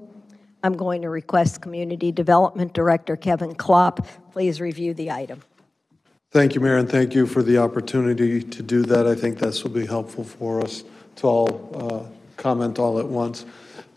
I'm going to request Community Development Director Kevin Klopp, please review the item. Thank you, Mayor, and thank you for the opportunity to do that. I think this will be helpful for us to all uh, comment all at once.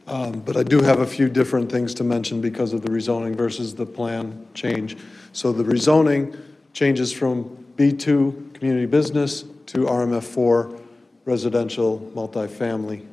Um, But I do have a few different things to mention because of the rezoning versus the plan change. So the rezoning changes from B2 community business to RMF4 residential multifamily.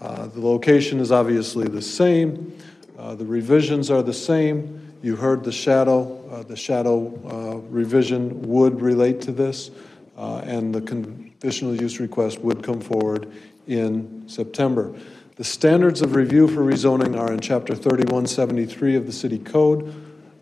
Uh, The location is obviously the same. Uh, The revisions are the same. You heard the shadow, uh, the shadow uh, revision would relate to this, uh, and the conditional use request would come forward in September. The standards of review for rezoning are in Chapter 3173 of the City Code.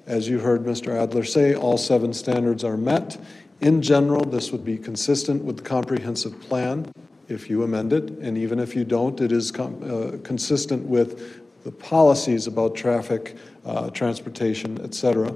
As you heard Mr. Adler say, all seven standards are met. In general, this would be consistent with the comprehensive plan if you amend it, and even if you don't, it is uh, consistent with the policies about traffic, uh, transportation, et cetera.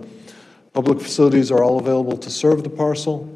Public facilities are all available to serve the parcel,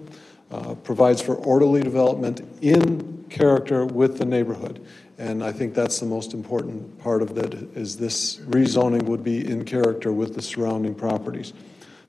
uh, provides for orderly development in character with the neighborhood. And I think that's the most important part of that, is this rezoning would be in character with the surrounding properties.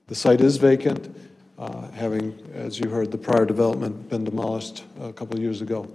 The site is vacant, uh, having, as you heard, the prior development been demolished a couple of years ago.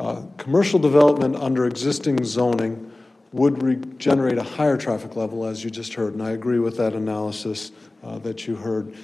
Uh, Commercial development under existing zoning would generate a higher traffic level, as you just heard, and I agree with that analysis uh, that you heard.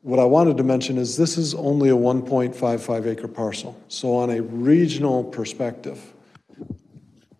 What I wanted to mention is this is only a 1.55 acre parcel. So on a regional perspective,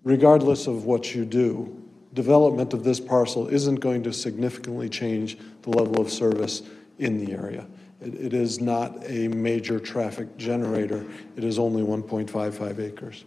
regardless of what you do, development of this parcel isn't going to significantly change the level of service in the area. It, it is not a major traffic generator. It is only 1.55 acres.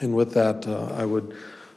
And with that, uh, I would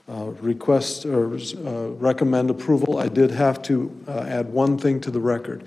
uh, request or uh, recommend approval. I did have to uh, add one thing to the record.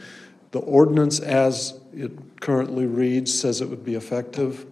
The ordinance as it currently reads says it would be effective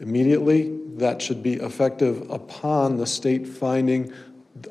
immediately. That should be effective upon the state finding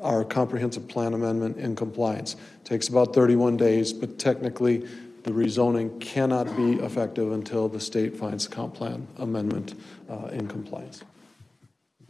our comprehensive plan amendment in compliance. It Takes about 31 days, but technically, the rezoning cannot be effective until the state finds the comp plan amendment uh, in compliance.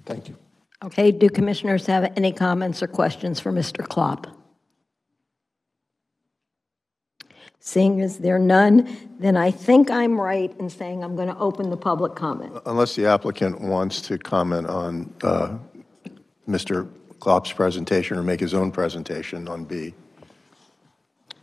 Thank you. Okay, do commissioners have any comments or questions for Mr. Klopp? Seeing as there are none, then I think I'm right in saying I'm going to open the public comment. Unless the applicant wants to comment on uh, Mr. Klopp's presentation or make his own presentation on B.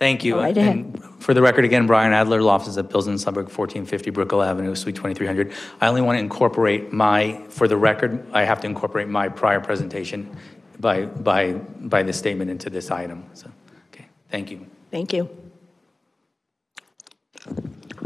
Thank you. Go right ahead. And for the record, again, Brian Adler, law offices at Bilzin Sumberg, 1450 Brickell Avenue, Suite 2300. I only want to incorporate my, for the record, I have to incorporate my prior presentation by, by, by this statement into this item. So, okay, thank you. Thank you.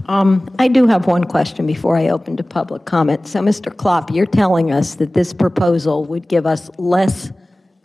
Um, I do have one question before I open to public comment. So, Mr. Klopp, you're telling us that this proposal would give us less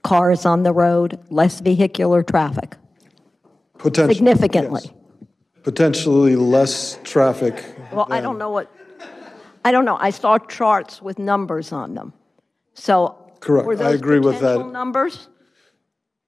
cars on the road, less vehicular traffic? Potentially, Significantly? yes. Potentially less traffic. Well, I don't know what, I don't know. I saw charts with numbers on them. So. Correct. I agree with that. numbers?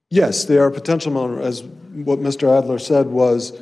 Yes, they are potential, numbers. as what Mr. Adler said was,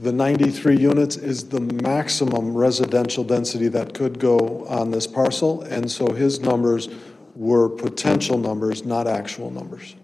the 93 units is the maximum residential density that could go on this parcel, and so his numbers were potential numbers, not actual numbers.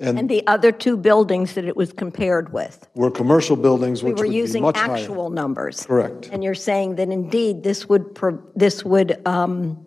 And the other two buildings that it was compared with? Were commercial buildings, We were would be using much higher. actual numbers. Correct. And you're saying that indeed this would, pro- this would um,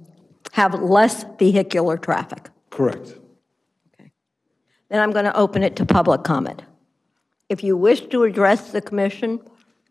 have less vehicular traffic? Correct. Okay. Then I'm going to open it to public comment. If you wish to address the commission,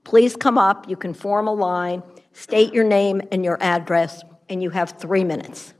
please come up, you can form a line, state your name and your address, and you have three minutes.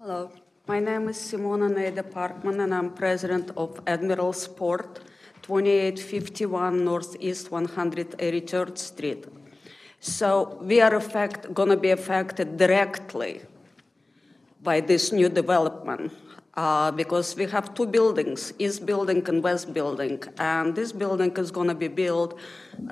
Hello, my name is Simona Neda Parkman, and I'm president of Admiral's Port, 2851 Northeast 183rd Street. So we are affect, gonna be affected directly by this new development uh, because we have two buildings, East Building and West Building, and this building is gonna be built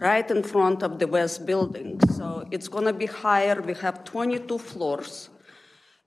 right in front of the West Building. So it's gonna be higher. We have 22 floors.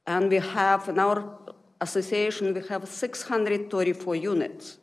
And we have, in our association, we have 634 units.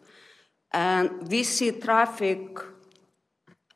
And we see traffic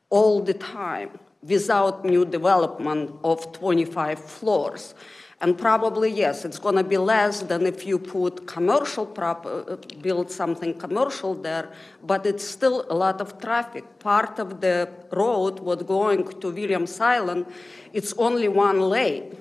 all the time without new development of 25 floors. And probably, yes, it's going to be less than if you put commercial prop, uh, build something commercial there, but it's still a lot of traffic. Part of the road, what going to Williams Island, it's only one lane.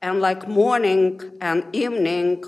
And like morning and evening,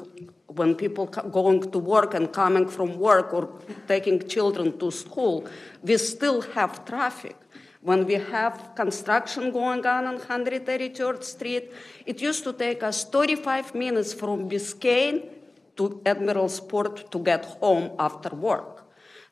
when people going to work and coming from work or taking children to school, we still have traffic. When we have construction going on on 133rd Street, it used to take us 35 minutes from Biscayne to Admiral's Port to get home after work.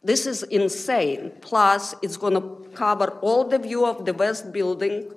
This is insane. Plus, it's going to cover all the view of the west building,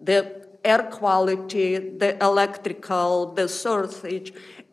the air quality, the electrical, the surface,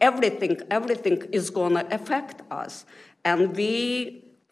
everything, everything is going to affect us. And we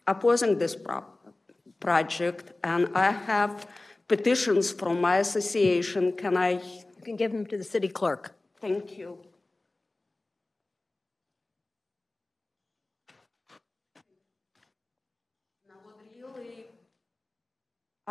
opposing this pro- project, and I have petitions from my association. Can I? You can give them to the city clerk. Thank you.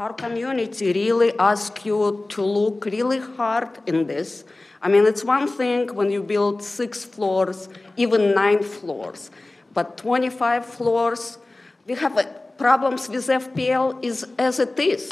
Our community really asks you to look really hard in this. I mean, it's one thing when you build six floors, even nine floors, but 25 floors, we have uh, problems with FPL is as it is.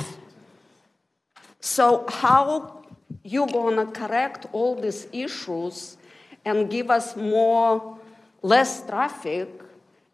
So how you gonna correct all these issues and give us more, less traffic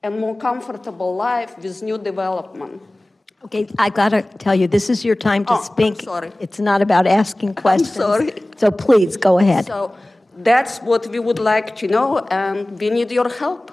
and more comfortable life with new development? Okay, I gotta tell you, this is your time to Oh, I'm speak. sorry. It's not about asking questions. sorry. So please, go ahead. So that's what we would like to know, and we need your help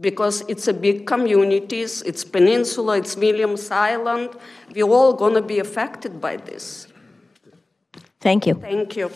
because it's a big community, It's peninsula. It's Williams Island. We're all gonna be affected by this. Thank you. Thank you.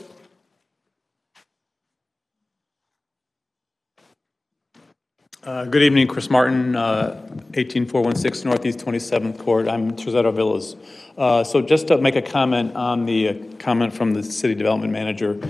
Uh, Good evening, Chris Martin, uh, 18416 Northeast 27th Court. I'm Terzetto Villas. Uh, So just to make a comment on the uh, comment from the city development manager,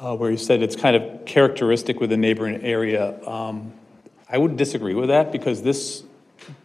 uh, where he said it's kind of characteristic with the neighboring area. Um, I would disagree with that because this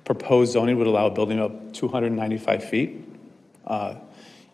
proposed zoning would allow a building up 295 feet, uh,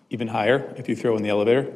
even higher if you throw in the elevator.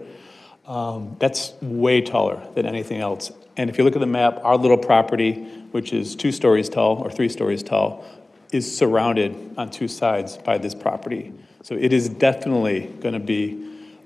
Um, That's way taller than anything else. And if you look at the map, our little property, which is two stories tall or three stories tall, is surrounded on two sides by this property. So it is definitely going to be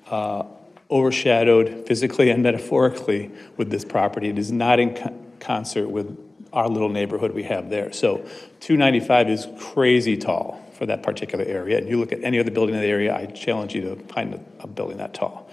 uh, overshadowed physically and metaphorically with this property. It is not in co- concert with our little neighborhood we have there. So 295 is crazy tall for that particular area. And you look at any other building in the area, I challenge you to find a building that tall.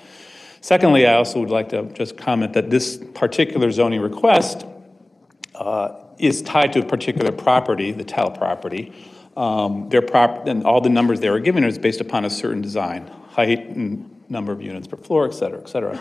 Secondly, I also would like to just comment that this particular zoning request uh, is tied to a particular property, the Tal property. Um, Their prop, and all the numbers they were giving is based upon a certain design, height and number of units per floor, et cetera, et cetera.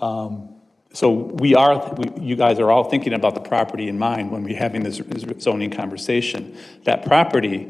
Um, So we are, we- you guys are all thinking about the property in mind when we're having this zoning conversation. That property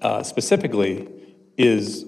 uh, specifically is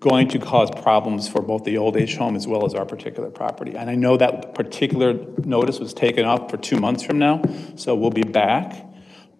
going to cause problems for both the old age home as well as our particular property. And I know that particular notice was taken up for two months from now, so we'll be back.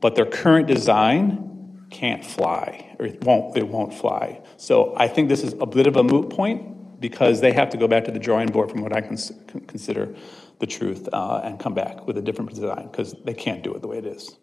But their current design can't fly, or it won't, it won't fly. So I think this is a bit of a moot point because they have to go back to the drawing board from what I con- consider the truth uh, and come back with a different design because they can't do it the way it is.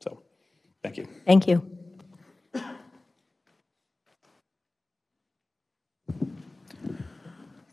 So, thank you. Thank you.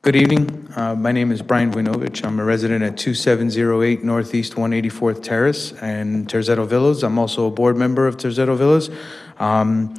Good evening. Uh, My name is Brian Winovich. I'm a resident at 2708 Northeast 184th Terrace and Terzetto Villas. I'm also a board member of Terzetto Villas. Um,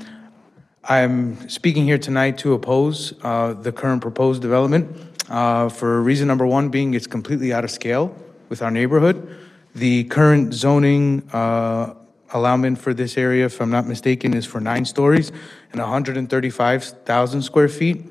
I'm speaking here tonight to oppose uh, the current proposed development uh, for reason number one being it's completely out of scale with our neighborhood. The current zoning uh, allowment for this area, if I'm not mistaken, is for nine stories and 135,000 square feet.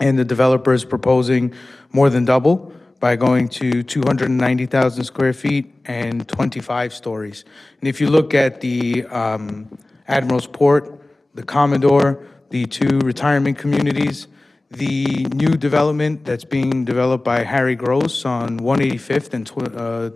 And the developer is proposing more than double by going to 290,000 square feet and 25 stories. And if you look at the um, Admiral's Port, the Commodore, the two retirement communities, the new development that's being developed by Harry Gross on 185th and tw- uh,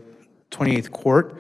28th Court,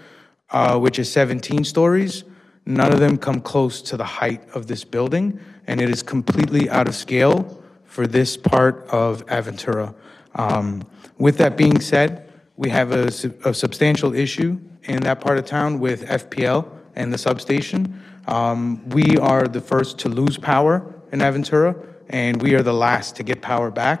uh, which is 17 stories. None of them come close to the height of this building, and it is completely out of scale for this part of Aventura. Um, With that being said, we have a a substantial issue in that part of town with FPL and the substation. Um, We are the first to lose power in Aventura, and we are the last to get power back.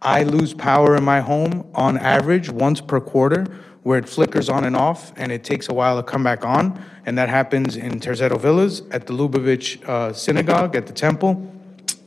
I lose power in my home on average once per quarter, where it flickers on and off, and it takes a while to come back on. And that happens in Terzetto Villas, at the Lubavitch uh, Synagogue, at the temple,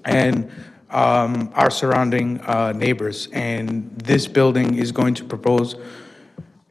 and um, our surrounding uh, neighbors. And this building is going to propose,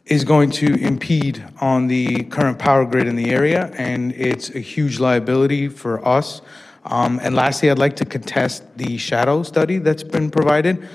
is going to impede on the current power grid in the area, and it's a huge liability for us. Um, And lastly, I'd like to contest the shadow study that's been provided.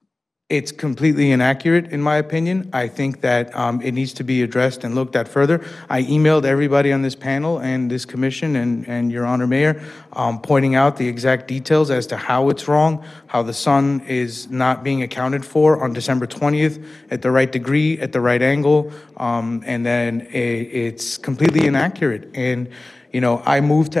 Completely inaccurate, in my opinion. I think that um, it needs to be addressed and looked at further. I emailed everybody on this panel and this commission and, and your honor mayor, um, pointing out the exact details as to how it's wrong, how the sun is not being accounted for on December 20th at the right degree, at the right angle, um, and then i it's completely inaccurate. And, you know, I moved to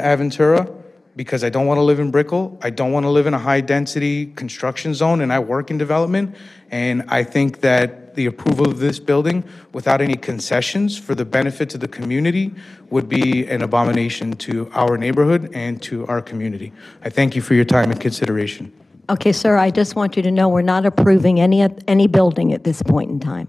Aventura because I don't want to live in Brickell. I don't want to live in a high density construction zone, and I work in development. And I think that the approval of this building without any concessions for the benefit to the community would be an abomination to our neighborhood and to our community. I thank you for your time and consideration. Okay, sir, I just want you to know we're not approving any, any building at this point in time.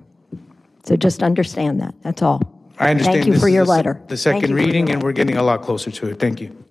So just understand that, that's all. I understand Thank you this for your letter. The second you for your reading, and we're getting a lot closer to it. Thank you.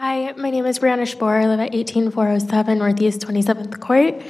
Hi, my name is Brianna Sporer. I live at 18407 Northeast 27th Court.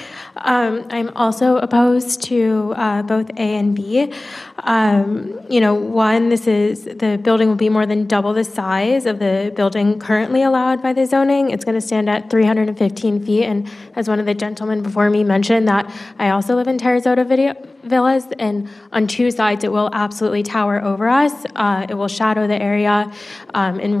Um, I'm also opposed to uh, both A and B. Um, you know, one, this is the building will be more than double the size of the building currently allowed by the zoning. It's going to stand at 315 feet, and as one of the gentlemen before me mentioned, that I also live in Terrazota video, Villas, and on two sides it will absolutely tower over us. Uh, it will shadow the area um, and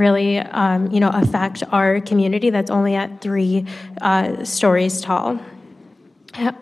really, um, you know, affect our community that's only at three uh, stories tall.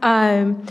Um,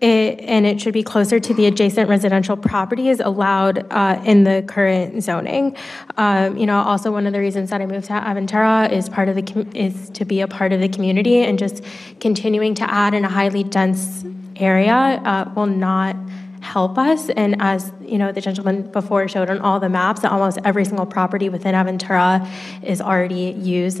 it, and it should be closer to the adjacent residential properties allowed uh, in the current zoning. Um, you know, also one of the reasons that I moved to Aventura is part of the is to be a part of the community, and just continuing to add in a highly dense area uh, will not help us. And as you know, the gentleman before showed on all the maps that almost every single property within Aventura is already used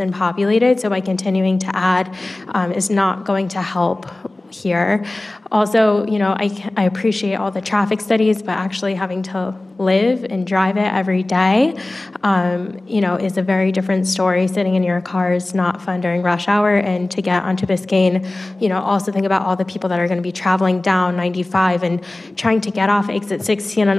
and populated. So by continuing to add um, is not going to help here. Also, you know, I, I appreciate all the traffic studies, but actually having to live and drive it every day, um, you know, is a very different story. Sitting in your car is not fun during rush hour, and to get onto Biscayne, you know, also think about all the people that are going to be traveling down 95 and trying to get off exit 16 on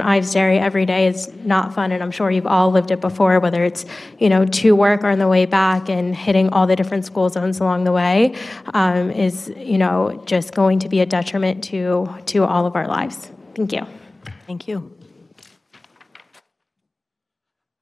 Ives Dairy every day is not fun. And I'm sure you've all lived it before, whether it's, you know, to work or on the way back and hitting all the different school zones along the way um, is, you know, just going to be a detriment to to all of our lives. Thank you. Thank you.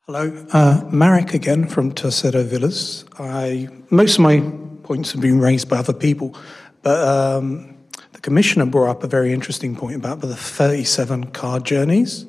Hello, uh, Marek again from Terzetto Villas. I, most of my points have been raised by other people, but um, the Commissioner brought up a very interesting point about the 37 car journeys,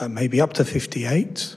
uh, maybe up to 58,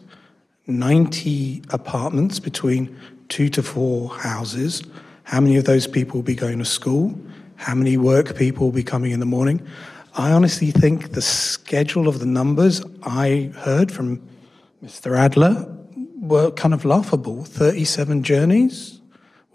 90 apartments between two to four houses. How many of those people will be going to school? How many work people will be coming in the morning? I honestly think the schedule of the numbers I heard from Mr. Adler were kind of laughable. 37 journeys.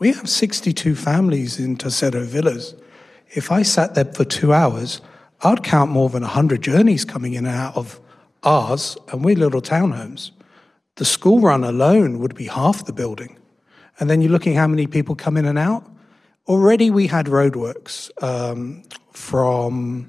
We have 62 families in Terzetto Villas. If I sat there for two hours, I'd count more than 100 journeys coming in and out of ours, and we're little townhomes. The school run alone would be half the building. And then you're looking how many people come in and out. Already we had roadworks um, from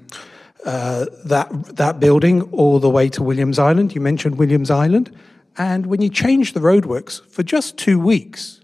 uh, that that building all the way to Williams Island. You mentioned Williams Island, and when you change the roadworks for just two weeks,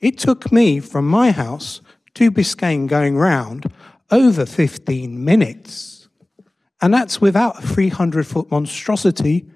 it took me from my house to Biscayne going round over 15 minutes, and that's without a 300 foot monstrosity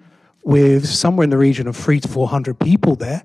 with somewhere in the region of three to 400 people there.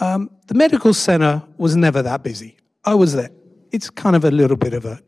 Um, the medical center was never that busy. I was there. It's kind of a little bit of a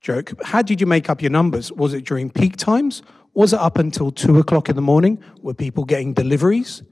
joke. How did you make up your numbers? Was it during peak times? Was it up until two o'clock in the morning? Were people getting deliveries?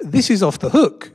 This is off the hook.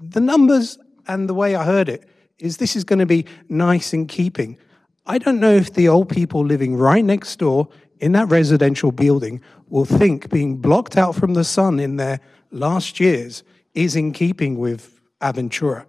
The numbers and the way I heard it is this is going to be nice in keeping. I don't know if the old people living right next door in that residential building will think being blocked out from the sun in their last years is in keeping with Aventura.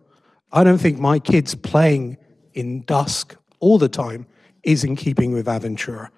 I don't think my kids playing in dusk all the time is in keeping with Aventura.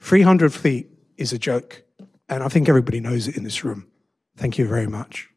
300 feet is a joke, and I think everybody knows it in this room. Thank you very much.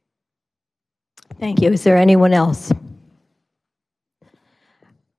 Thank you. Is there anyone else?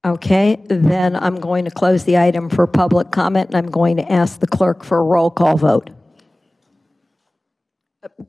Okay, then I'm going to close the item for public comment, and I'm going to ask the clerk for a roll call vote.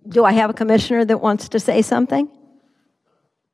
Do I have a commissioner that wants to say something?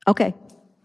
Okay,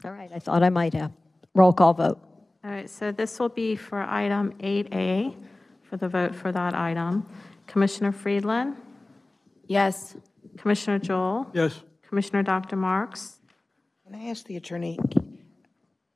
all right, I thought I might have. Roll call vote. All right, so this will be for item 8A, for the vote for that item. Commissioner Friedland? Yes. Commissioner Joel? Yes. Commissioner Dr. Marks? Can I ask the attorney,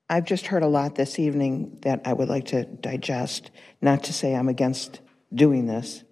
I've just heard a lot this evening that I would like to digest, not to say I'm against doing this,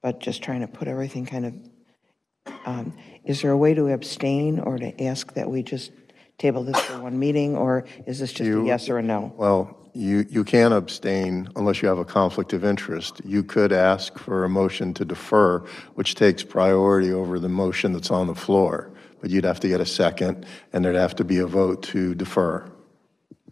but just trying to put everything kind of, um, is there a way to abstain or to ask that we just table this for one meeting, or is this just a yes or a no? Well, you, you can abstain unless you have a conflict of interest. You could ask for a motion to defer, which takes priority over the motion that's on the floor. But you'd have to get a second, and there'd have to be a vote to defer.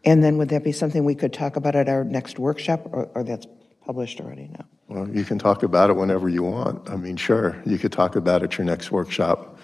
And then would that be something we could talk about at our next workshop, or, or that's published already now? Well, you can talk about it whenever you want. I mean, sure, you could talk about it at your next workshop.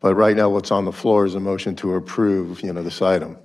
But right now, what's on the floor is a motion to approve, you know, this item.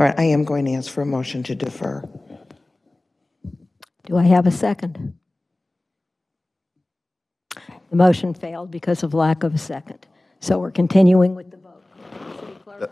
All right, I am going to ask for a motion to defer. Do I have a second? The motion failed because of lack of a second. So we're continuing with the vote. City Clerk?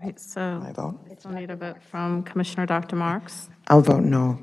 Right, so I vote. we'll need a vote from Commissioner Dr. Marks. I'll vote no.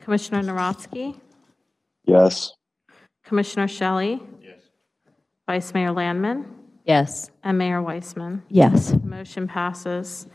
Commissioner Narotsky? Yes. Commissioner Shelley? Yes. Vice Mayor Landman? Yes. And Mayor Weisman? Yes. The Motion passes.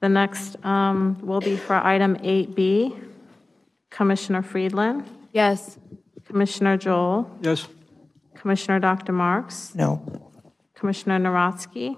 The next um, will be for item 8B. Commissioner Friedland? Yes. Commissioner Joel? Yes. Commissioner Dr. Marks? No. Commissioner Narotsky?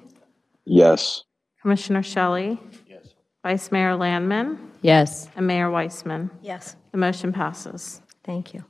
Yes. Commissioner Shelley? Yes. Vice Mayor Landman? Yes. And Mayor Weisman? Yes. The motion passes. Thank you.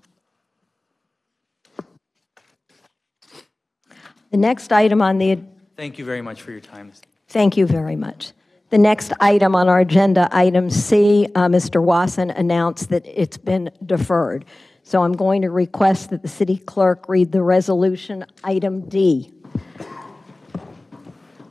The next item on the, Thank you very much for your time. thank you very much. The next item on our agenda, item C, uh, Mr. Wasson announced that it's been deferred. So I'm going to request that the city clerk read the resolution, item D.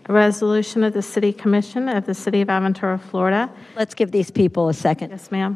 A resolution of the City Commission of the City of Aventura, Florida. Let's give these people a second. Yes, ma'am.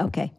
Okay.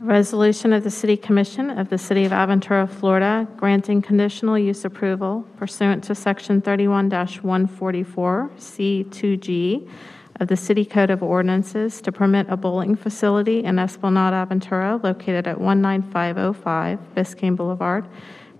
Resolution of the City Commission of the City of Aventura, Florida, granting conditional use approval pursuant to Section 31-144C2G of the City Code of Ordinances to permit a bowling facility in Esplanade Aventura located at 19505 Biscayne Boulevard,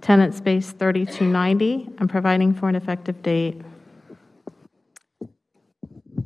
tenant space 3290, and providing for an effective date.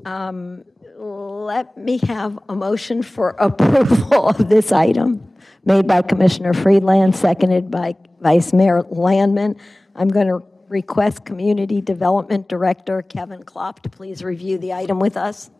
Um, Let me have a motion for approval of this item, made by Commissioner Friedland, seconded by Vice Mayor Landman. I'm going to request Community Development Director Kevin Klopp to please review the item with us.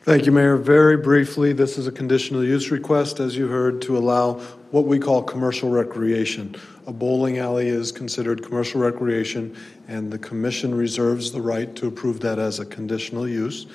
Thank you, Mayor. Very briefly, this is a conditional use request, as you heard, to allow what we call commercial recreation. A bowling alley is considered commercial recreation, and the commission reserves the right to approve that as a conditional use.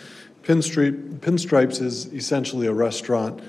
Pinstripe, Pinstripes is essentially a restaurant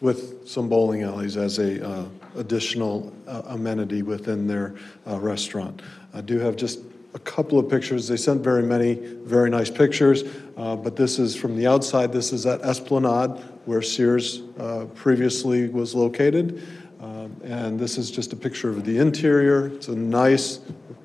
with some bowling alleys as a uh, additional uh, amenity within their uh, restaurant. I do have just a couple of pictures. They sent very many very nice pictures, uh, but this is from the outside. This is at Esplanade, where Sears uh, previously was located. Um, and this is just a picture of the interior. It's a nice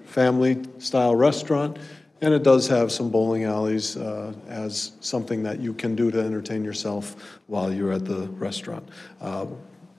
family-style restaurant, and it does have some bowling alleys uh, as something that you can do to entertain yourself while you're at the restaurant. Uh,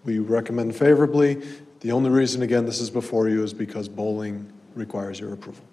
we recommend favorably. The only reason, again, this is before you is because bowling requires your approval.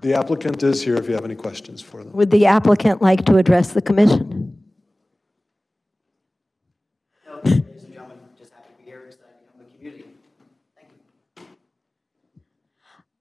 The applicant is here if you have any questions for them. Would the applicant like to address the commission?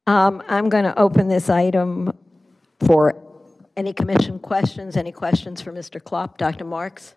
Um, I'm going to open this item for any commission questions. Any questions for Mr. Klopp? Dr. Marks?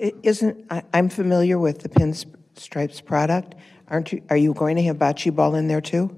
I- Isn't, I- I'm familiar with the Pinstripes product. Aren't you, are you going to have bocce ball in there too?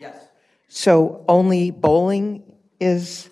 Yes. So only bowling is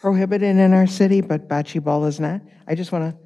prohibited in our city, but bocce ball is not? I just want to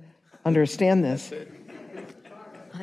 understand this.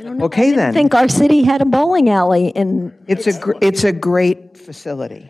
I don't know. Okay, I didn't then. think our city had a bowling alley in. It's a, gr- it's a great facility.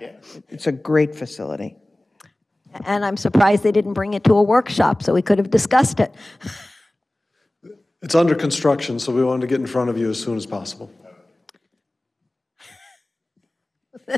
It's a great facility. And I'm surprised they didn't bring it to a workshop, so we could have discussed it. It's under construction, so we wanted to get in front of you as soon as possible.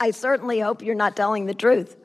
I certainly hope you're not telling the truth.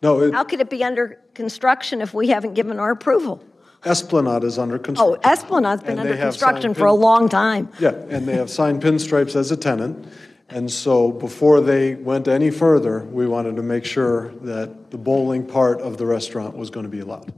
No, it- How could it be under construction if we haven't given our approval? Esplanade is under oh, construction. Oh. Esplanade's been And under they have construction signed for a pin- long time. Yeah, and they have signed pinstripes as a tenant. And so before they went any further, we wanted to make sure that the bowling part of the restaurant was going to be allowed.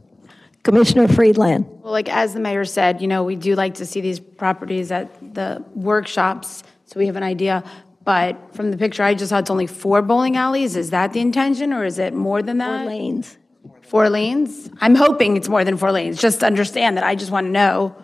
Commissioner Friedland. Well, like, as the mayor said, you know, we do like to see these properties at the workshops, so we have an idea. But from the picture I just saw, it's only four bowling alleys. Is that the intention, or is it more than that? Four lanes. Four lanes? I'm hoping it's more than four lanes, just understand that. I just want to know.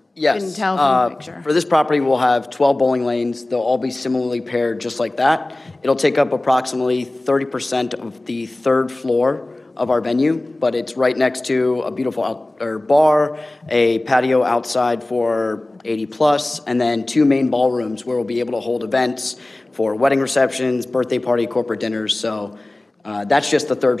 Yes. Couldn't tell from uh, the picture. For this property, we'll have 12 bowling lanes. They'll all be similarly paired, just like that. It'll take up approximately 30% of the third floor of our venue, but it's right next to a beautiful out, or bar, a patio outside for 80 plus, and then two main ballrooms where we'll be able to hold events for wedding receptions, birthday party, corporate dinners. So uh, that's just the third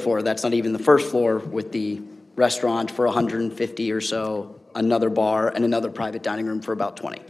floor. That's not even the first floor with the restaurant for 150 or so, another bar, and another private dining room for about 20.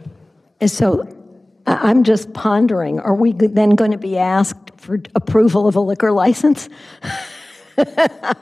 And so I- I'm just pondering, are we then going to be asked for approval of a liquor license? No?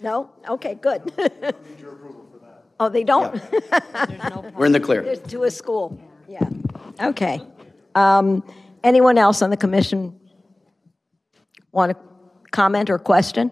no? Okay, good. Oh, they don't? We're in the clear. There's to a school, yeah. Okay. Um, Anyone else on the commission want to comment or question?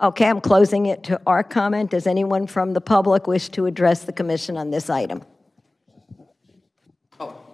Okay, I'm closing it to our comment. Does anyone from the public wish to address the commission on this item?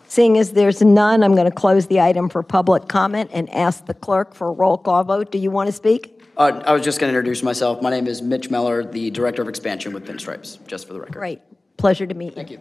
Seeing as there's none, I'm going to close the item for public comment and ask the clerk for a roll call vote. Do you want to speak? Uh, I was just going to introduce myself. My name is Mitch Meller, the Director of Expansion with Pinstripes, just for the record. Great. Pleasure to meet you. Thank you.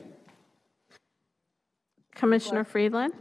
Commissioner Friedland?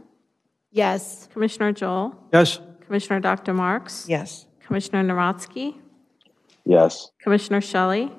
Yes. Commissioner Joel? Yes. Commissioner Dr. Marks? Yes. Commissioner Narotsky? Yes. Commissioner Shelley?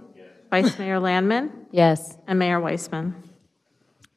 Vice Mayor Landman? Yes. And Mayor Weisman?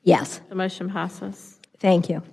Yes. The motion passes. Thank you.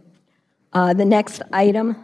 Uh, The next item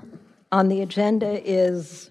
on the agenda is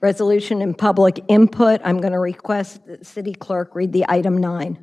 resolution and public input. I'm going to request that the city clerk read the item nine.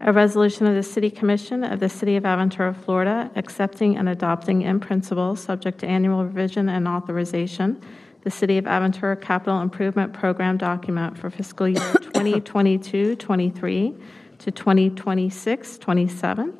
A resolution of the City Commission of the City of Aventura, Florida, accepting and adopting in principle, subject to annual revision and authorization, the City of Aventura Capital Improvement Program document for fiscal year 2022-23 to 2026-27,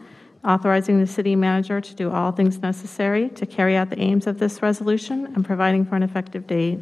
authorizing the city manager to do all things necessary to carry out the aims of this resolution and providing for an effective date.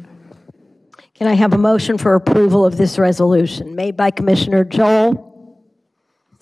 Can I have a motion for approval of this resolution? Made by Commissioner Joel,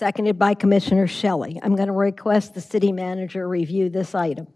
seconded by Commissioner Shelley. I'm going to request the city manager review this item.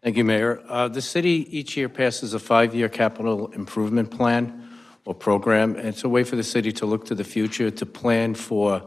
Thank you, Mayor. Uh, The city each year passes a five-year capital improvement plan or program, and it's a way for the city to look to the future, to plan for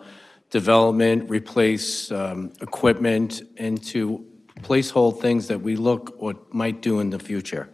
development, replace um, equipment, and to placehold things that we look or might do in the future.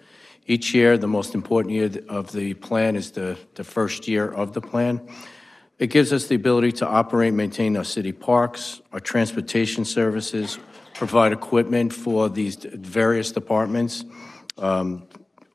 Each year, the most important year of the plan is the, the first year of the plan. It gives us the ability to operate, and maintain our city parks, our transportation services, provide equipment for these various departments, um,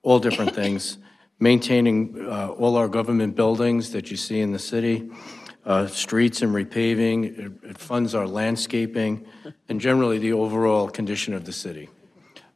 all different things, maintaining uh, all our government buildings that you see in the city, uh, streets and repaving, it it funds our landscaping, and generally the overall condition of the city.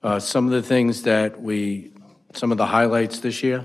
Uh, Some of the things that we, some of the highlights this year,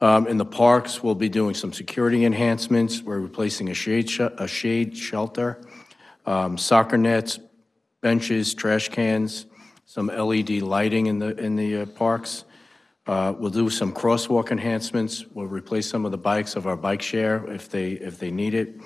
um, In the parks, we'll be doing some security enhancements. We're replacing a shade, sh- a shade shelter, um, soccer nets, benches, trash cans, some LED lighting in the, in the uh, parks. Uh, We'll do some crosswalk enhancements. We'll replace some of the bikes of our bike share if they, if they need it.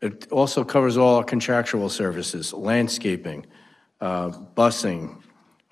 It also covers all our contractual services, landscaping, uh, busing,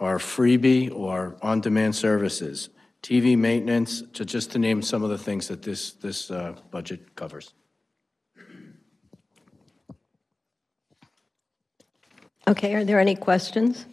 our freebie or on-demand services, TV maintenance, to just to name some of the things that this, this uh, budget covers. Okay, are there any questions?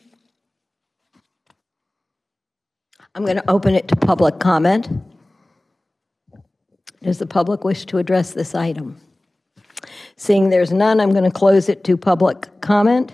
I'm going to open it to public comment. Does the public wish to address this item? Seeing there's none, I'm going to close it to public comment.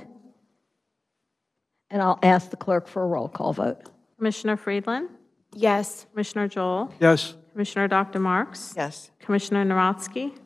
And I'll ask the clerk for a roll call vote. Commissioner Friedland? Yes. Commissioner Joel? Yes. Commissioner Dr. Marks? Yes. Commissioner Narotsky?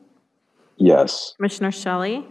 Yes. Commissioner Shelley?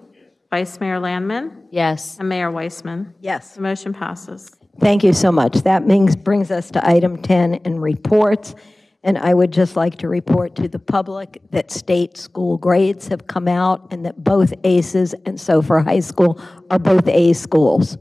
Vice Mayor Landman? Yes. And Mayor Weisman? Yes. The motion passes. Thank you so much. That means, brings us to item 10 in reports. And I would just like to report to the public that state school grades have come out and that both ACES and Soffer High School are both A schools.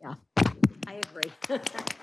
Yeah, I agree.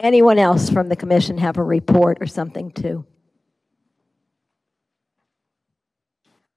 Anyone else from the commission have a report or something too?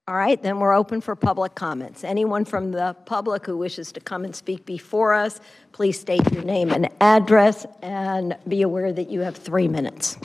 All right, then we're open for public comments. Anyone from the public who wishes to come and speak before us, please state your name and address and be aware that you have three minutes.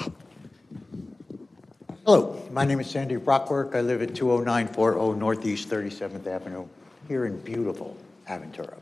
Hello, my name is Sandy Brockwork. I live at 20940 Northeast 37th Avenue here in beautiful Aventura.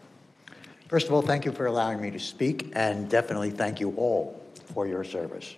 First of all, thank you for allowing me to speak, and definitely thank you all for your service.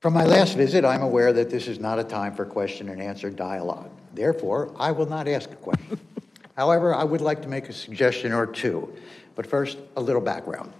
From my last visit, I'm aware that this is not a time for question and answer dialogue. Therefore, I will not ask a question. However, I would like to make a suggestion or two. But first, a little background.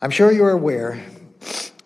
I'm sure you're aware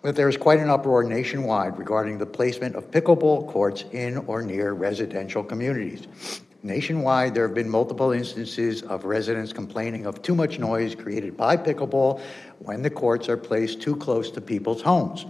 that there is quite an uproar nationwide regarding the placement of pickleball courts in or near residential communities. Nationwide, there have been multiple instances of residents complaining of too much noise created by pickleball when the courts are placed too close to people's homes.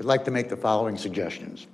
I'd like to make the following suggestions.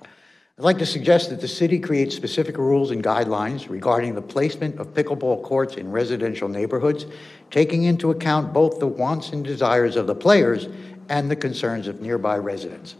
I'd like to suggest that the city create specific rules and guidelines regarding the placement of pickleball courts in residential neighborhoods, taking into account both the wants and desires of the players and the concerns of nearby residents.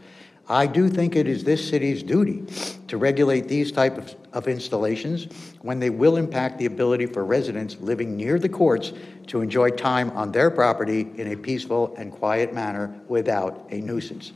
I do think it is this city's duty to regulate these type of, of installations when they will impact the ability for residents living near the courts to enjoy time on their property in a peaceful and quiet manner without a nuisance.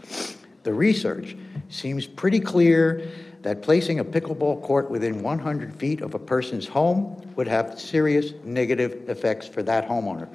The research seems pretty clear that placing a pickleball court within 100 feet of a person's home would have serious negative effects for that homeowner.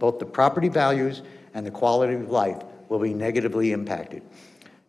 Both the property values and the quality of life will be negatively impacted.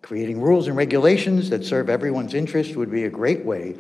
Creating rules and regulations that serve everyone's interest would be a great way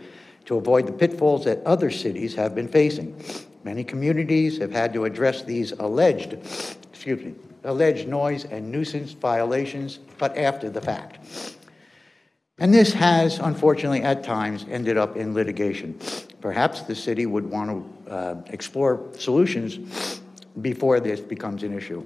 to avoid the pitfalls that other cities have been facing. Many communities have had to address these alleged, excuse me, alleged noise and nuisance violations, but after the fact. And this has, unfortunately, at times ended up in litigation. Perhaps the city would want to uh, explore solutions before this becomes an issue.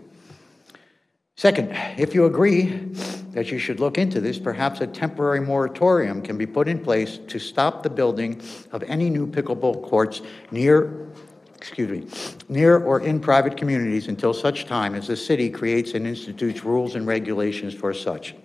Second, if you agree that you should look into this, perhaps a temporary moratorium can be put in place to stop the building of any new pickleball courts near, excuse me, near or in private communities until such time as the city creates and institutes rules and regulations for such.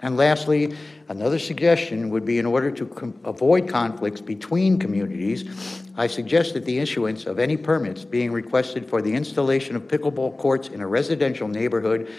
And lastly, another suggestion would be in order to com- avoid conflicts between communities, I suggest that the issuance of any permits being requested for the installation of pickleball courts in a residential neighborhood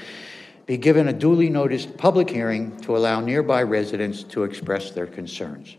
be given a duly noticed public hearing to allow nearby residents to express their concerns.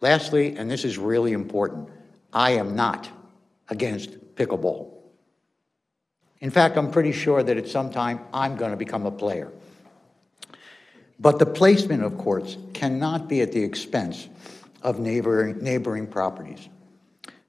Lastly, and this is really important, I am not against pickleball. In fact, I'm pretty sure that at some time I'm going to become a player. But the placement of courts cannot be at the expense of neighboring, neighboring properties.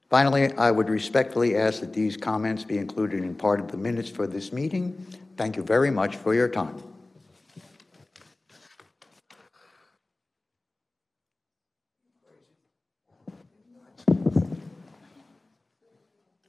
Finally, I would respectfully ask that these comments be included in part of the minutes for this meeting. Thank you very much for your time.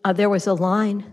Uh, there was a line.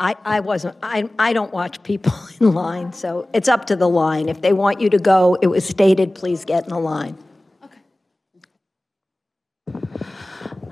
I, I wasn't, I, I don't watch people in line, so it's up to the line. If they want you to go, it was stated, please get in the line.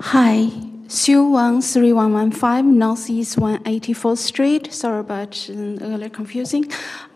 Hi, Sue Wang, 3115 Northeast 184th Street. Sorry about um, earlier confusing.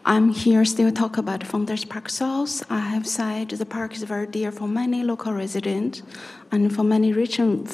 I'm here still talk about Founders Park South. I have said the park is very dear for many local residents and for many rich and,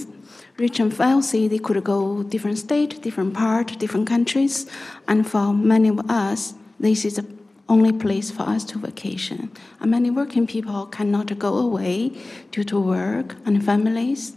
rich and wealthy, they could go different state, different part, different countries. And for many of us, this is the only place for us to vacation. And many working people cannot go away due to work and families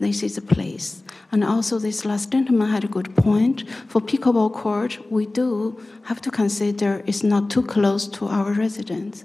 this is a place. And also, this last gentleman had a good point. For pickleball court, we do have to consider it's not too close to our residence.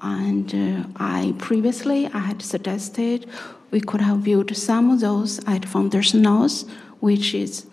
And uh, I previously I had suggested we could have built some of those at Founders North, which is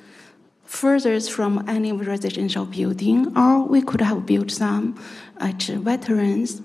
furthest from any residential building, or we could have built some at veterans,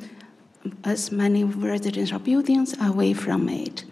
as many residential buildings away from it.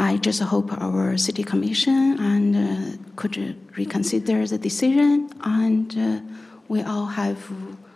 I just hope our city commission and uh, could reconsider the decision, and uh, we all have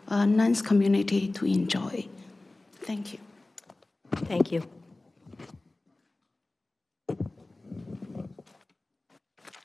a nice community to enjoy. Thank you. Thank you.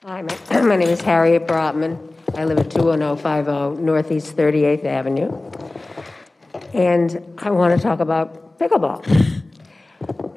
Hi, my, my name is Harriet Brotman. I live at 21050 Northeast 38th Avenue. And I want to talk about pickleball.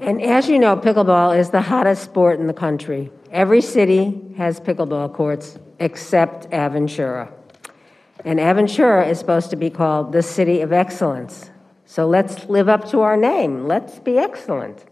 And as you know, pickleball is the hottest sport in the country. Every city has pickleball courts except Aventura. And Aventura is supposed to be called the city of excellence. So let's live up to our name. Let's be excellent.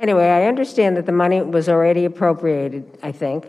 Anyway, I understand that the money was already appropriated, I think.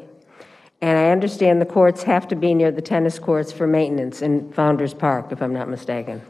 And I understand the courts have to be near the tennis courts for maintenance in Founders Park, if I'm not mistaken.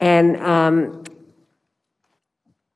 And um,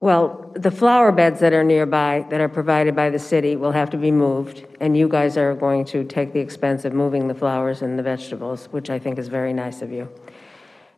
well, the flower beds that are nearby, that are provided by the city, will have to be moved, and you guys are going to take the expense of moving the flowers and the vegetables, which I think is very nice of you.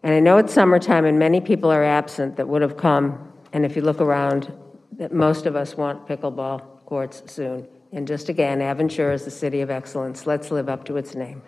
And I know it's summertime and many people are absent that would have come, and if you look around, that most of us want pickleball courts soon. And just again, Aventura is the city of excellence. Let's live up to its name.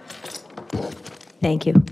Thank you.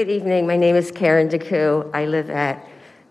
Good evening. My name is Karen DeCou. I live at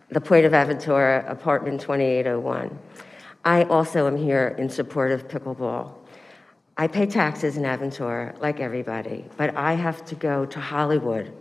the Point of Aventura, apartment 2801. I also am here in support of pickleball. I pay taxes in Aventura, like everybody, but I have to go to Hollywood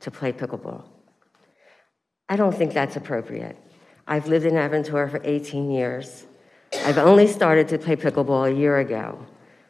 to play pickleball. I don't think that's appropriate. I've lived in Aventura for 18 years. I've only started to play pickleball a year ago,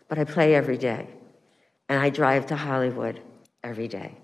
but I play every day. And I drive to Hollywood every day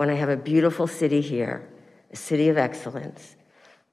when I have a beautiful city here, a city of excellence.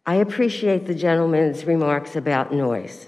I appreciate the gentleman's remarks about noise,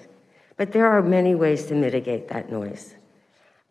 but there are many ways to mitigate that noise.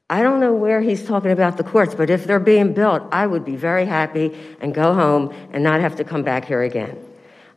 I don't know where he's talking about the courts, but if they're being built, I would be very happy and go home and not have to come back here again.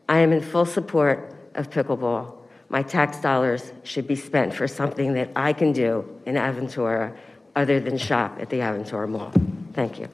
I am in full support of pickleball. My tax dollars should be spent for something that I can do in Aventura other than shop at the Aventura Mall. Thank you.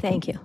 Thank you.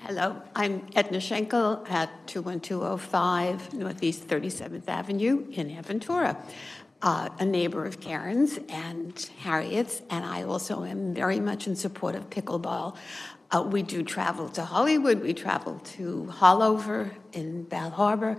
Hello, I'm Edna Schenkel at 21205 Northeast 37th Avenue in Aventura, uh, a neighbor of Karen's and Harriet's, and I also am very much in support of pickleball. Uh, we do travel to Hollywood, we travel to Haulover in Bal Harbour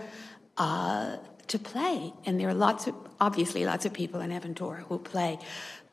uh, to play, and there are lots of, obviously, lots of people in Aventura who play,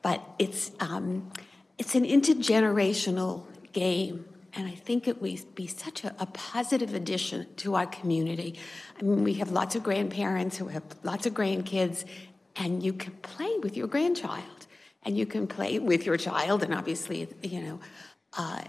but it's um, it's an intergenerational game. And I think it would be such a, a, positive addition to our community. I mean, we have lots of grandparents who have lots of grandkids, and you can play with your grandchild, and you can play with your child, and obviously, you know, uh,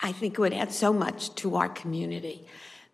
I think it would add so much to our community.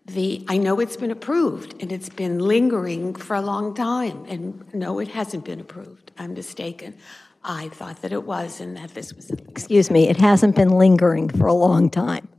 The, I know it's been approved and it's been lingering for a long time, and no, it hasn't been approved. I'm mistaken. I thought that it was and that this was. Excuse me, it hasn't been lingering for a long time.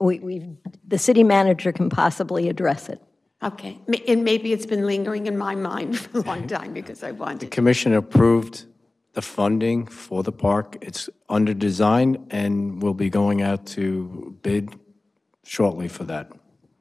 We, we, the city manager can possibly address it. Okay, and maybe it's been lingering in my mind for a long time because I wanted. The commission approved the funding for the park. It's under design and we'll be going out to bid shortly for that.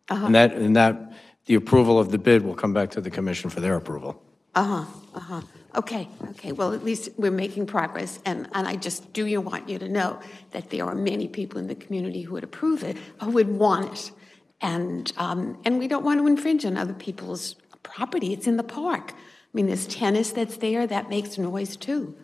Uh-huh. And that, and that, the approval of the bid will come back to the commission for their approval. Uh-huh, uh-huh. Okay, okay, well, at least we're making progress, and, and I just do you want you to know that there are many people in the community who would approve it, who would want it. And, um, and we don't want to infringe on other people's property, it's in the park. I mean, there's tennis that's there, that makes noise too.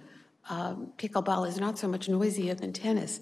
Um, Pickleball is not so much noisier than tennis,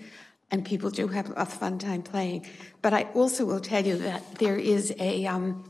and people do have a fun time playing. But I also will tell you that there is a, um,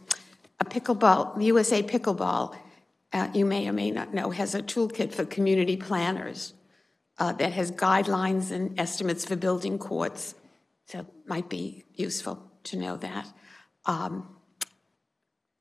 a pickleball, USA Pickleball, uh, you may or may not know, has a toolkit for community planners uh, that has guidelines and estimates for building courts. So it might be useful to know that. Um,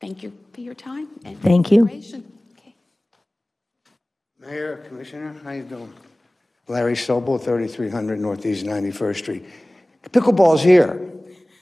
thank you for your time. And Thank you. consideration. Mayor, Commissioner, how you doing? Larry Sobel, 3300 Northeast 91st Street. Pickleball's here.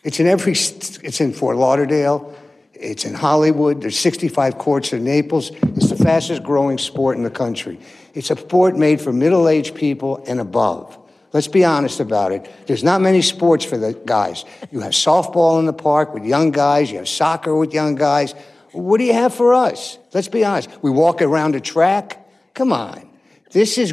It's in every, it's in Fort Lauderdale, it's in Hollywood, there's 65 courts in Naples. It's the fastest growing sport in the country. It's a sport made for middle-aged people and above. Let's be honest about it. There's not many sports for the guys. You have softball in the park with young guys, you have soccer with young guys. What do you have for us? Let's be honest. We walk around a track. Come on. This is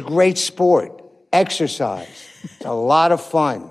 great sport. Exercise. It's a lot of fun.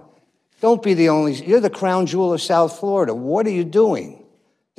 Don't be the only, you're the crown jewel of South Florida. What are you doing?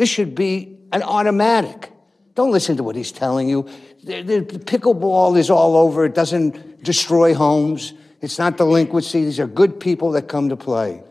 This should be an automatic. Don't listen to what he's telling you. The, the, the pickleball is all over. It doesn't destroy homes. It's not delinquency. These are good people that come to play.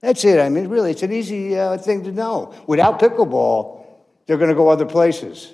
That's it. I mean, really, it's an easy uh, thing to know. Without pickleball, they're going to go other places,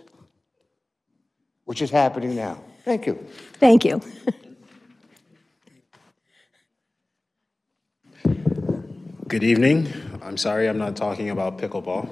which is happening now. Thank you. Thank you. Good evening. I'm sorry I'm not talking about pickleball.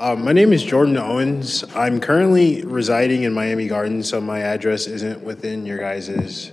Uh, my name is Jordan Owens. I'm currently residing in Miami Gardens, so my address isn't within your guys'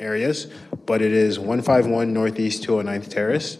areas, but it is 151 Northeast 209th Terrace.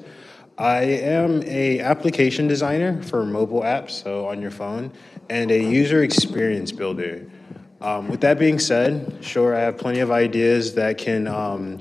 I am a application designer for mobile apps, so on your phone, and a user experience builder. Um, with that being said, sure, I have plenty of ideas that can um,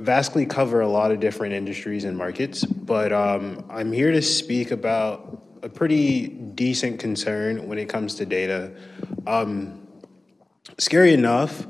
vastly cover a lot of different industries and markets, but um, I'm here to speak about a pretty decent concern when it comes to data. Um, scary enough,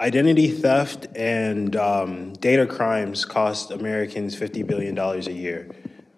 identity theft and um, data crimes cost Americans $50 billion a year.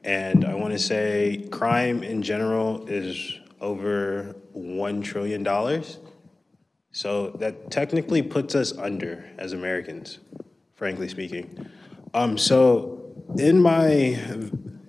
And I want to say crime in general is over $1 trillion. So that technically puts us under as Americans, frankly speaking. Um, so in my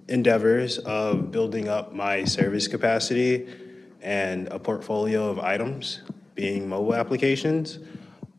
endeavors of building up my service capacity and a portfolio of items, being mobile applications,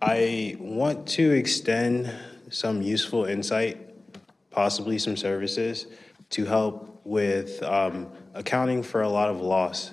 I want to extend some useful insight, possibly some services, to help with um, accounting for a lot of loss.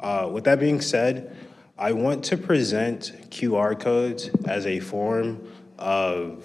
Uh, with that being said, I want to present QR codes as a form of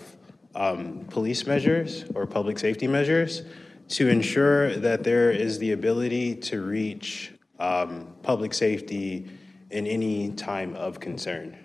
um, police measures or public safety measures to ensure that there is the ability to reach um, public safety in any time of concern.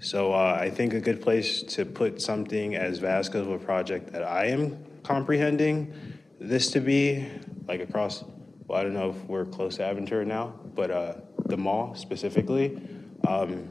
So uh, I think a good place to put something as vast of a project that I am comprehending this to be, like across, well, I don't know if we're close to Aventura now, but uh, the mall specifically. Um,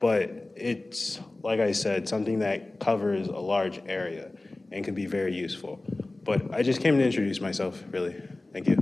but it's, like I said, something that covers a large area and can be very useful. But I just came to introduce myself, really. Thank you.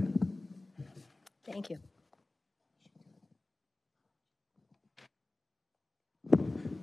Thank you.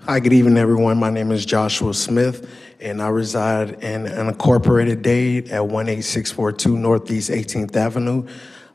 Hi, good evening, everyone. My name is Joshua Smith, and I reside in an incorporated Dade at 18642 Northeast 18th Avenue.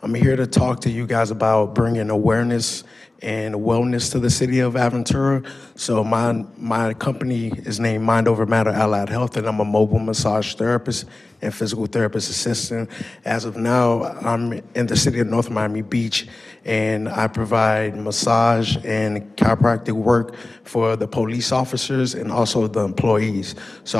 I'm here to talk to you guys about bringing awareness and wellness to the city of Aventura. So my my company is named Mind Over Matter Allied Health, and I'm a mobile massage therapist and physical therapist assistant. As of now, I'm in the city of North Miami Beach, and I provide massage and chiropractic work for the police officers and also the employees. So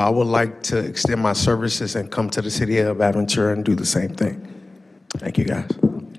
I would like to extend my services and come to the city of Aventura and do the same thing. Thank you, guys.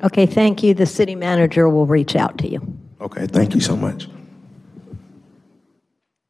Okay, thank you. The city manager will reach out to you. Okay, thank you so much.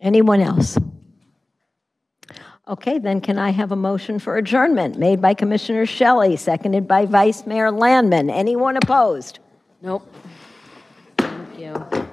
Anyone else? Okay, then can I have a motion for adjournment made by Commissioner Shelley, seconded by Vice Mayor Landman? Anyone opposed? Nope. Thank you.